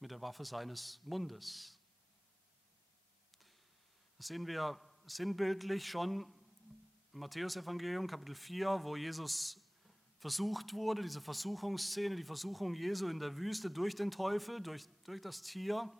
mit der Waffe seines Mundes. Das sehen wir sinnbildlich schon im Matthäusevangelium Kapitel 4, wo Jesus versucht wurde, diese Versuchungsszene, die Versuchung Jesu in der Wüste durch den Teufel, durch, durch das Tier.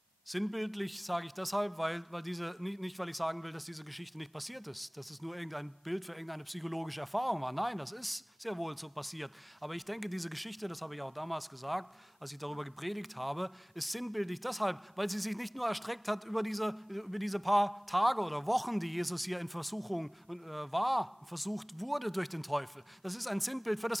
Sinnbildlich sage ich deshalb, weil, weil diese, nicht, nicht weil ich sagen will, dass diese Geschichte nicht passiert ist, dass es nur irgendein Bild für irgendeine psychologische Erfahrung war. Nein, das ist sehr wohl so passiert. Aber ich denke, diese Geschichte, das habe ich auch damals gesagt, als ich darüber gepredigt habe, ist sinnbildlich deshalb, weil sie sich nicht nur erstreckt hat über diese, über diese paar Tage oder Wochen, die Jesus hier in Versuchung äh, war, versucht wurde durch den Teufel. Das ist ein Sinnbild für das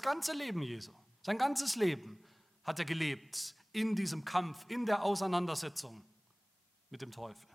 ganze Leben Jesu. Sein ganzes Leben hat er gelebt in diesem Kampf, in der Auseinandersetzung mit dem Teufel.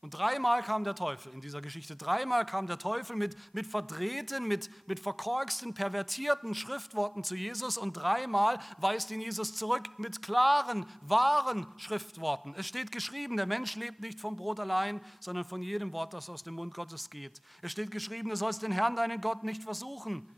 Und dreimal kam der Teufel in dieser Geschichte. Dreimal kam der Teufel mit, mit verdrehten, mit, mit verkorksten, pervertierten Schriftworten zu Jesus und dreimal weist ihn Jesus zurück mit klaren, wahren Schriftworten. Es steht geschrieben, der Mensch lebt nicht vom Brot allein, sondern von jedem Wort, das aus dem Mund Gottes geht. Es steht geschrieben, du sollst den Herrn, deinen Gott, nicht versuchen.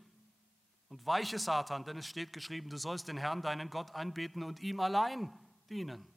Und weiche Satan, denn es steht geschrieben, du sollst den Herrn, deinen Gott, anbeten und ihm allein dienen.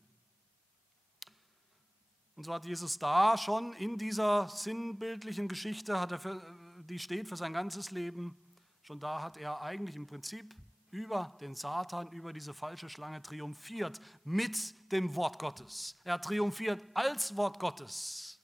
Und so hat Jesus da schon in dieser sinnbildlichen Geschichte, hat er für, die steht für sein ganzes Leben, schon da hat er eigentlich im Prinzip über den Satan, über diese falsche Schlange triumphiert mit dem Wort Gottes. Er triumphiert als Wort Gottes.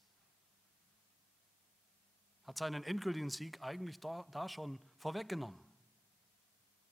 Hat seinen endgültigen Sieg eigentlich da, da schon vorweggenommen.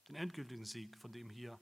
Den endgültigen Sieg, von dem hier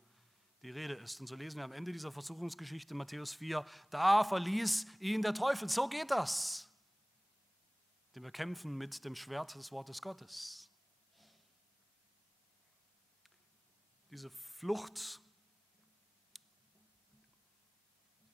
die Rede ist. Und so lesen wir am Ende dieser Versuchungsgeschichte Matthäus 4, da verließ ihn der Teufel. So geht das. Denn wir kämpfen mit dem Schwert des Wortes Gottes. Diese Flucht,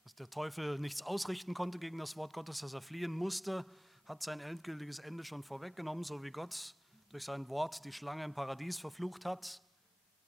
dass der Teufel nichts ausrichten konnte gegen das Wort Gottes, dass er fliehen musste, hat sein endgültiges Ende schon vorweggenommen, so wie Gott durch sein Wort die Schlange im Paradies verflucht hat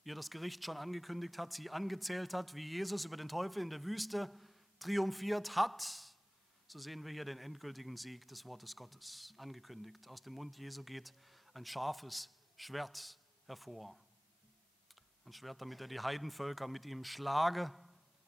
ihr das Gericht schon angekündigt hat, sie angezählt hat, wie Jesus über den Teufel in der Wüste triumphiert hat, so sehen wir hier den endgültigen Sieg des Wortes Gottes angekündigt. Aus dem Mund Jesu geht ein scharfes Schwert hervor. Ein Schwert, damit er die Heidenvölker mit ihm schlage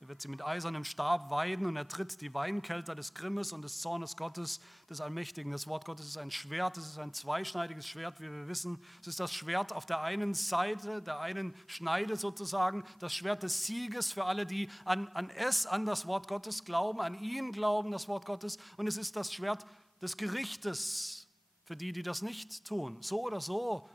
er wird sie mit eisernem Stab weiden und er tritt die Weinkelter des Grimmes und des Zornes Gottes, des Allmächtigen. Das Wort Gottes ist ein Schwert, es ist ein zweischneidiges Schwert, wie wir wissen. Es ist das Schwert auf der einen Seite, der einen Schneide sozusagen, das Schwert des Sieges für alle, die an, an es, an das Wort Gottes glauben, an ihn glauben, das Wort Gottes. Und es ist das Schwert des Gerichtes für die, die das nicht tun. So oder so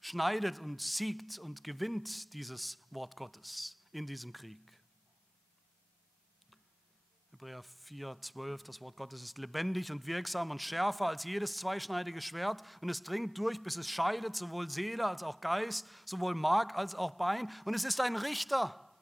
schneidet und siegt und gewinnt dieses Wort Gottes in diesem Krieg. Hebräer 4, 12, das Wort Gottes ist lebendig und wirksam und schärfer als jedes zweischneidige Schwert und es dringt durch, bis es scheidet, sowohl Seele als auch Geist, sowohl Mark als auch Bein. Und es ist ein Richter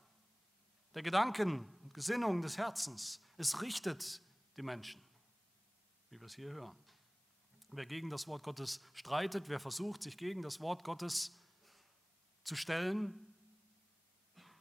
der Gedanken und Gesinnungen des Herzens. Es richtet die Menschen, wie wir es hier hören. Wer gegen das Wort Gottes streitet, wer versucht, sich gegen das Wort Gottes zu stellen,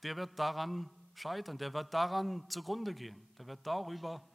der wird daran scheitern, der wird daran zugrunde gehen, der wird darüber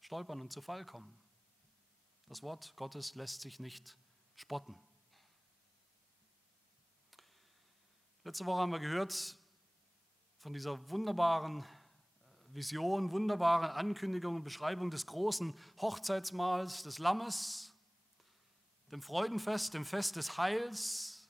stolpern und zu Fall kommen. Das Wort Gottes lässt sich nicht spotten. Letzte Woche haben wir gehört von dieser wunderbaren äh, Vision, wunderbaren Ankündigung und Beschreibung des großen Hochzeitsmahls des Lammes, dem Freudenfest, dem Fest des Heils.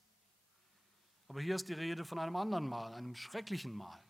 Aber hier ist die Rede von einem anderen Mahl, einem schrecklichen Mahl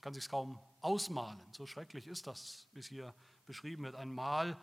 kann sich kaum ausmalen. So schrecklich ist das, wie es hier beschrieben wird. Ein Mal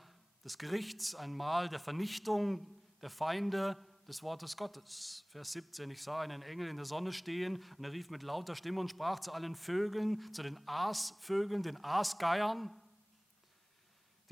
des Gerichts, ein Mal der Vernichtung der Feinde des Wortes Gottes. Vers 17, ich sah einen Engel in der Sonne stehen und er rief mit lauter Stimme und sprach zu allen Vögeln, zu den Aasvögeln, den Aasgeiern,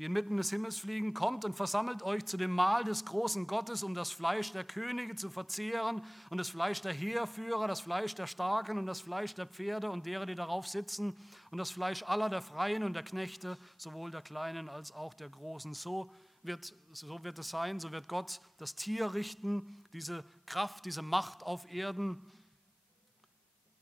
die inmitten des Himmels fliegen, kommt und versammelt euch zu dem Mahl des großen Gottes, um das Fleisch der Könige zu verzehren und das Fleisch der Heerführer, das Fleisch der Starken und das Fleisch der Pferde und derer, die darauf sitzen und das Fleisch aller der Freien und der Knechte, sowohl der Kleinen als auch der Großen. So wird, so wird es sein, so wird Gott das Tier richten, diese Kraft, diese Macht auf Erden,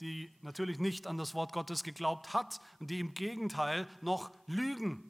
die natürlich nicht an das Wort Gottes geglaubt hat und die im Gegenteil noch Lügen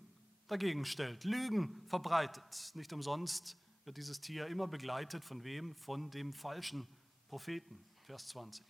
dagegen stellt, Lügen verbreitet. Nicht umsonst wird dieses Tier immer begleitet von wem? Von dem falschen Propheten. Vers 20.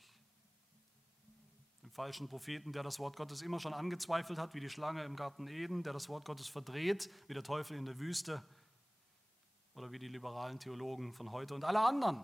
dem falschen Propheten, der das Wort Gottes immer schon angezweifelt hat, wie die Schlange im Garten Eden, der das Wort Gottes verdreht, wie der Teufel in der Wüste oder wie die liberalen Theologen von heute und alle anderen,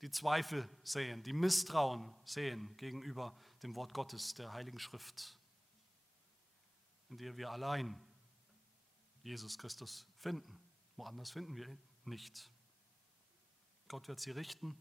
die Zweifel sehen, die Misstrauen sehen gegenüber dem Wort Gottes, der Heiligen Schrift, in der wir allein Jesus Christus finden. Woanders finden wir ihn nicht. Gott wird sie richten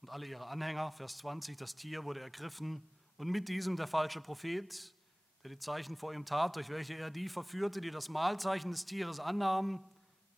und alle ihre Anhänger. Vers 20, das Tier wurde ergriffen und mit diesem der falsche Prophet, der die Zeichen vor ihm tat, durch welche er die verführte, die das Mahlzeichen des Tieres annahmen,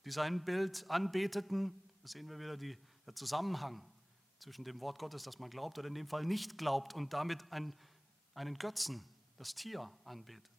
die sein Bild anbeteten. Da sehen wir wieder die, der Zusammenhang zwischen dem Wort Gottes, das man glaubt oder in dem Fall nicht glaubt und damit ein, einen Götzen, das Tier anbetet.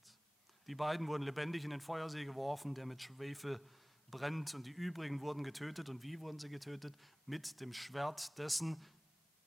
Die beiden wurden lebendig in den Feuersee geworfen, der mit Schwefel brennt und die übrigen wurden getötet. Und wie wurden sie getötet? Mit dem Schwert dessen,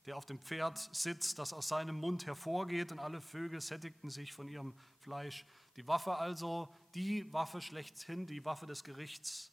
der auf dem Pferd sitzt, das aus seinem Mund hervorgeht und alle Vögel sättigten sich von ihrem Fleisch. Die Waffe also, die Waffe schlechthin, die Waffe des Gerichts,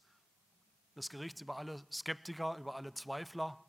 des Gerichts über alle Skeptiker, über alle Zweifler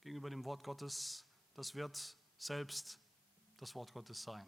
gegenüber dem Wort Gottes, das wird selbst das Wort Gottes sein.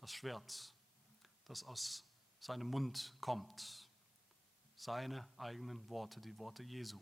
Das Schwert, das aus seinem Mund kommt. Seine eigenen Worte, die Worte Jesu.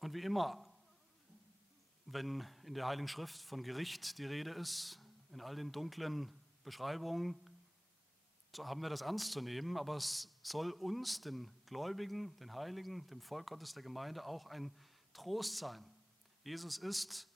Und wie immer, wenn in der Heiligen Schrift von Gericht die Rede ist, in all den dunklen Beschreibungen, so haben wir das ernst zu nehmen, aber es soll uns, den Gläubigen, den Heiligen, dem Volk Gottes, der Gemeinde, auch ein Trost sein. Jesus ist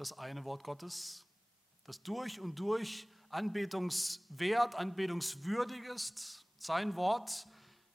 das eine Wort Gottes, das durch und durch anbetungswert, anbetungswürdig ist. Sein Wort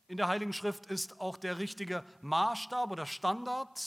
in der Heiligen Schrift ist auch der richtige Maßstab oder Standard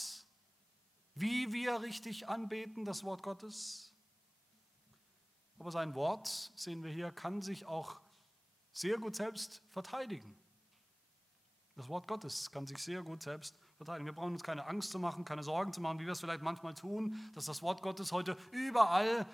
wie wir richtig anbeten, das Wort Gottes. Aber sein Wort, sehen wir hier, kann sich auch sehr gut selbst verteidigen. Das Wort Gottes kann sich sehr gut selbst verteidigen. Wir brauchen uns keine Angst zu machen, keine Sorgen zu machen, wie wir es vielleicht manchmal tun, dass das Wort Gottes heute überall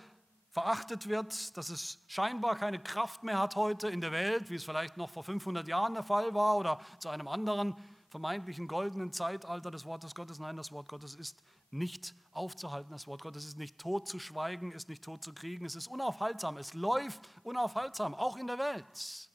verachtet wird, dass es scheinbar keine Kraft mehr hat heute in der Welt, wie es vielleicht noch vor 500 Jahren der Fall war oder zu einem anderen vermeintlichen goldenen Zeitalter des Wortes Gottes. Nein, das Wort Gottes ist nicht aufzuhalten. Das Wort Gottes ist nicht tot zu schweigen, ist nicht tot zu kriegen. Es ist unaufhaltsam. Es läuft unaufhaltsam, auch in der Welt.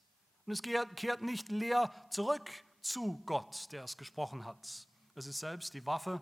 Und es kehrt nicht leer zurück zu Gott, der es gesprochen hat. Es ist selbst die Waffe,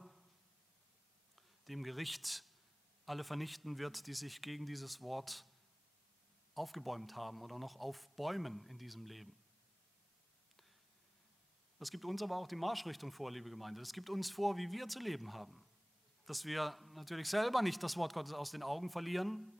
die im Gericht alle vernichten wird, die sich gegen dieses Wort aufgebäumt haben oder noch aufbäumen in diesem Leben. Das gibt uns aber auch die Marschrichtung vor, liebe Gemeinde. Das gibt uns vor, wie wir zu leben haben. Dass wir natürlich selber nicht das Wort Gottes aus den Augen verlieren,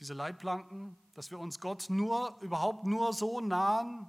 diese Leitplanken, dass wir uns Gott nur, überhaupt nur so nahen,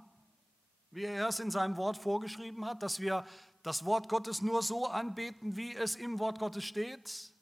wie er es in seinem Wort vorgeschrieben hat, dass wir das Wort Gottes nur so anbeten, wie es im Wort Gottes steht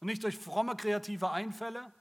und nicht durch fromme kreative Einfälle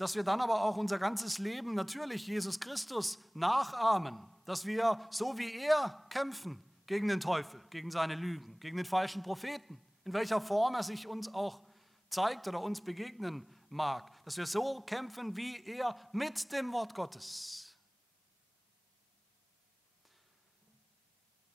dass wir dann aber auch unser ganzes Leben natürlich Jesus Christus nachahmen, dass wir so wie er kämpfen gegen den Teufel, gegen seine Lügen, gegen den falschen Propheten, in welcher Form er sich uns auch zeigt oder uns begegnen mag, dass wir so kämpfen wie er mit dem Wort Gottes.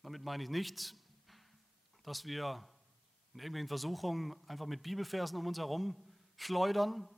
Damit meine ich nicht, dass wir in irgendwelchen Versuchungen einfach mit Bibelversen um uns herum schleudern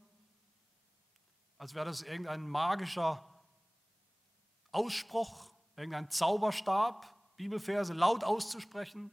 als wäre das irgendein magischer Ausspruch, irgendein Zauberstab, Bibelverse laut auszusprechen.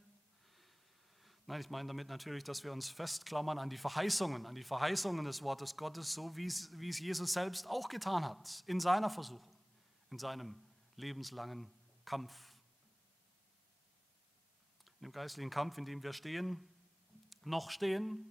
Nein, ich meine damit natürlich, dass wir uns festklammern an die Verheißungen, an die Verheißungen des Wortes Gottes, so wie es, wie es Jesus selbst auch getan hat, in seiner Versuchung, in seinem lebenslangen Kampf. In dem geistlichen Kampf, in dem wir stehen, noch stehen,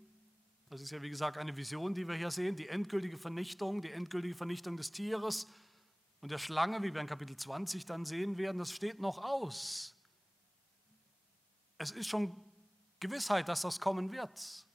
das ist ja, wie gesagt, eine Vision, die wir hier sehen, die endgültige Vernichtung, die endgültige Vernichtung des Tieres und der Schlange, wie wir in Kapitel 20 dann sehen werden, das steht noch aus. Es ist schon Gewissheit, dass das kommen wird.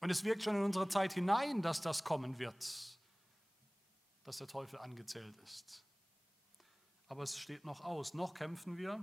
Und es wirkt schon in unsere Zeit hinein, dass das kommen wird, dass der Teufel angezählt ist. Aber es steht noch aus. Noch kämpfen wir,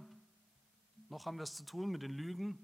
noch haben wir es zu tun mit den Lügen,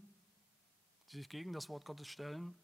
die sich gegen das Wort Gottes stellen.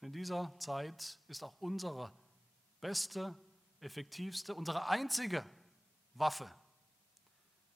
Und in dieser Zeit ist auch unsere beste, effektivste, unsere einzige Waffe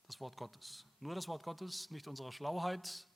das Wort Gottes. Nur das Wort Gottes, nicht unsere Schlauheit,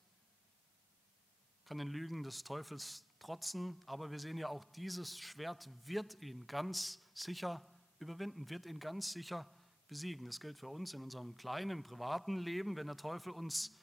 kann den Lügen des Teufels trotzen, aber wir sehen ja auch, dieses Schwert wird ihn ganz sicher überwinden, wird ihn ganz sicher besiegen. Das gilt für uns in unserem kleinen privaten Leben, wenn der Teufel uns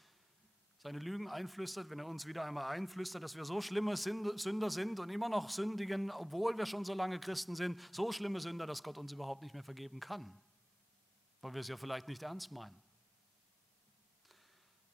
seine Lügen einflüstert, wenn er uns wieder einmal einflüstert, dass wir so schlimme Sünder sind und immer noch sündigen, obwohl wir schon so lange Christen sind, so schlimme Sünder, dass Gott uns überhaupt nicht mehr vergeben kann, weil wir es ja vielleicht nicht ernst meinen.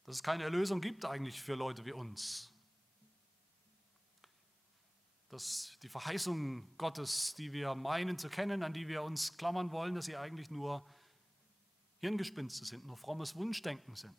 Dass es keine Erlösung gibt eigentlich für Leute wie uns. Dass die Verheißungen Gottes, die wir meinen zu kennen, an die wir uns klammern wollen, dass sie eigentlich nur Hirngespinste sind, nur frommes Wunschdenken sind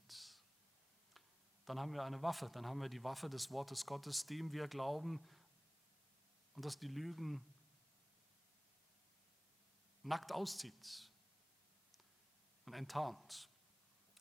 dann haben wir eine Waffe, dann haben wir die Waffe des Wortes Gottes, dem wir glauben und das die Lügen nackt auszieht und enttarnt.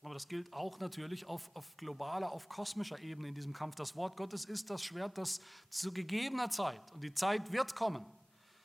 Aber das gilt auch natürlich auf, auf globaler, auf kosmischer Ebene in diesem Kampf. Das Wort Gottes ist das Schwert, das zu gegebener Zeit, und die Zeit wird kommen,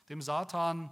dem Satan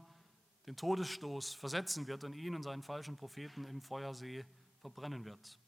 den Todesstoß versetzen wird und ihn und seinen falschen Propheten im Feuersee verbrennen wird.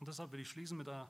Und deshalb will ich schließen mit einer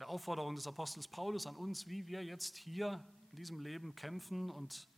der Aufforderung des Apostels Paulus an uns, wie wir jetzt hier in diesem Leben kämpfen und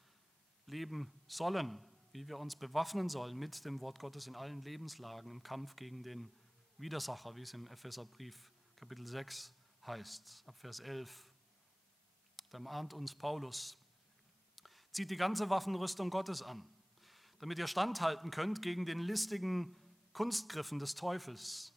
leben sollen, wie wir uns bewaffnen sollen mit dem Wort Gottes in allen Lebenslagen im Kampf gegen den Widersacher, wie es im Epheserbrief Kapitel 6 heißt, ab Vers 11. Da mahnt uns Paulus, zieht die ganze Waffenrüstung Gottes an, damit ihr standhalten könnt gegen den listigen Kunstgriffen des Teufels.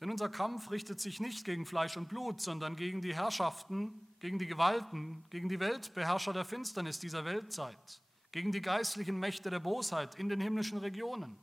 Denn unser Kampf richtet sich nicht gegen Fleisch und Blut, sondern gegen die Herrschaften, gegen die Gewalten, gegen die Weltbeherrscher der Finsternis dieser Weltzeit, gegen die geistlichen Mächte der Bosheit in den himmlischen Regionen.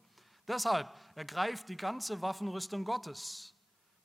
Deshalb ergreift die ganze Waffenrüstung Gottes,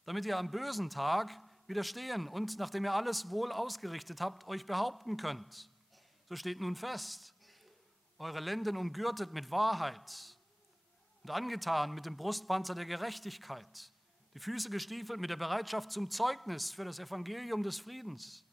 damit ihr am bösen Tag widerstehen und nachdem ihr alles wohl ausgerichtet habt, euch behaupten könnt. So steht nun fest, eure Lenden umgürtet mit Wahrheit und angetan mit dem Brustpanzer der Gerechtigkeit die Füße gestiefelt mit der Bereitschaft zum Zeugnis für das Evangelium des Friedens.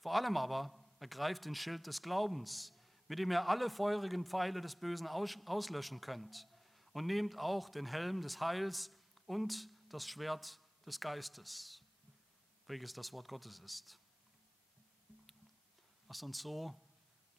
Vor allem aber ergreift den Schild des Glaubens, mit dem ihr alle feurigen Pfeile des Bösen auslöschen könnt. Und nehmt auch den Helm des Heils und das Schwert des Geistes, welches das Wort Gottes ist. Lasst uns so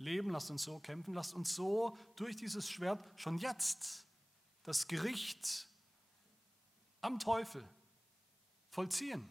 leben, lasst uns so kämpfen, lasst uns so durch dieses Schwert schon jetzt das Gericht am Teufel vollziehen,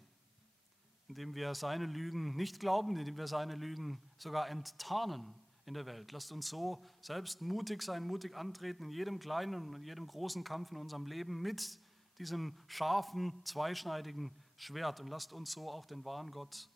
indem wir seine Lügen nicht glauben, indem wir seine Lügen sogar enttarnen in der Welt. Lasst uns so selbst mutig sein, mutig antreten in jedem kleinen und in jedem großen Kampf in unserem Leben mit diesem scharfen, zweischneidigen Schwert und lasst uns so auch den wahren Gott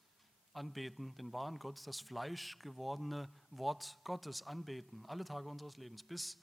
anbeten, den wahren Gott, das fleischgewordene Wort Gottes anbeten, alle Tage unseres Lebens, bis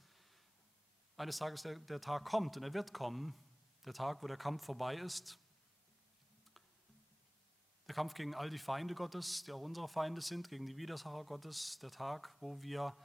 eines Tages der, der Tag kommt und er wird kommen, der Tag, wo der Kampf vorbei ist der Kampf gegen all die Feinde Gottes, die auch unsere Feinde sind, gegen die Widersacher Gottes, der Tag, wo wir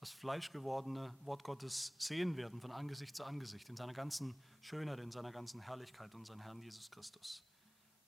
das fleischgewordene Wort Gottes sehen werden, von Angesicht zu Angesicht, in seiner ganzen Schönheit, in seiner ganzen Herrlichkeit, unseren Herrn Jesus Christus.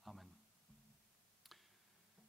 Amen.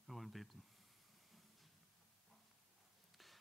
Wir wollen beten.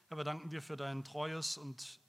Herr, wir danken dir für dein treues und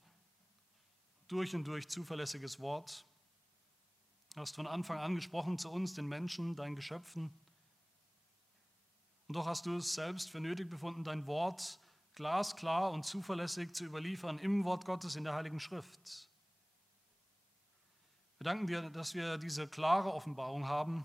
durch und durch zuverlässiges Wort. Du hast von Anfang an gesprochen zu uns, den Menschen, deinen Geschöpfen. Und doch hast du es selbst für nötig befunden, dein Wort glasklar und zuverlässig zu überliefern im Wort Gottes in der Heiligen Schrift. Wir danken dir, dass wir diese klare Offenbarung haben,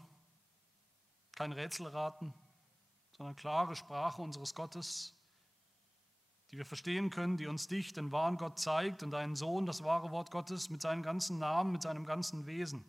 kein Rätselraten, sondern klare Sprache unseres Gottes, die wir verstehen können, die uns dich, den wahren Gott, zeigt und deinen Sohn, das wahre Wort Gottes, mit seinem ganzen Namen, mit seinem ganzen Wesen.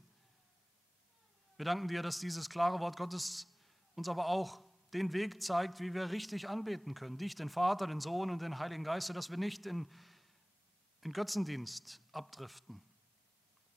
Wir danken dir, dass dieses klare Wort Gottes uns aber auch den Weg zeigt, wie wir richtig anbeten können. Dich, den Vater, den Sohn und den Heiligen Geist, sodass wir nicht in, in Götzendienst abdriften,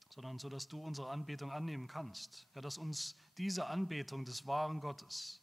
sondern so, dass du unsere Anbetung annehmen kannst. Ja, dass uns diese Anbetung des wahren Gottes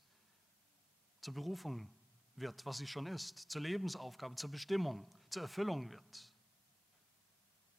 zur Berufung wird, was sie schon ist, zur Lebensaufgabe, zur Bestimmung, zur Erfüllung wird.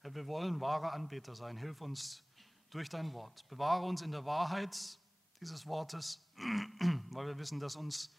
Herr, wir wollen wahre Anbeter sein. Hilf uns durch dein Wort. Bewahre uns in der Wahrheit dieses Wortes, weil wir wissen, dass uns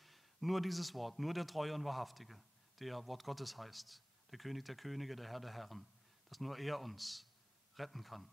nur dieses Wort, nur der Treue und Wahrhaftige, der Wort Gottes heißt, der König der Könige, der Herr der Herren, dass nur er uns retten kann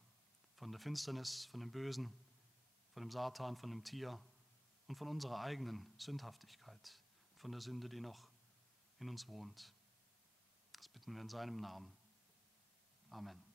von der Finsternis, von dem Bösen, von dem Satan, von dem Tier und von unserer eigenen Sündhaftigkeit, von der Sünde, die noch in uns wohnt. Das bitten wir in seinem Namen. Amen.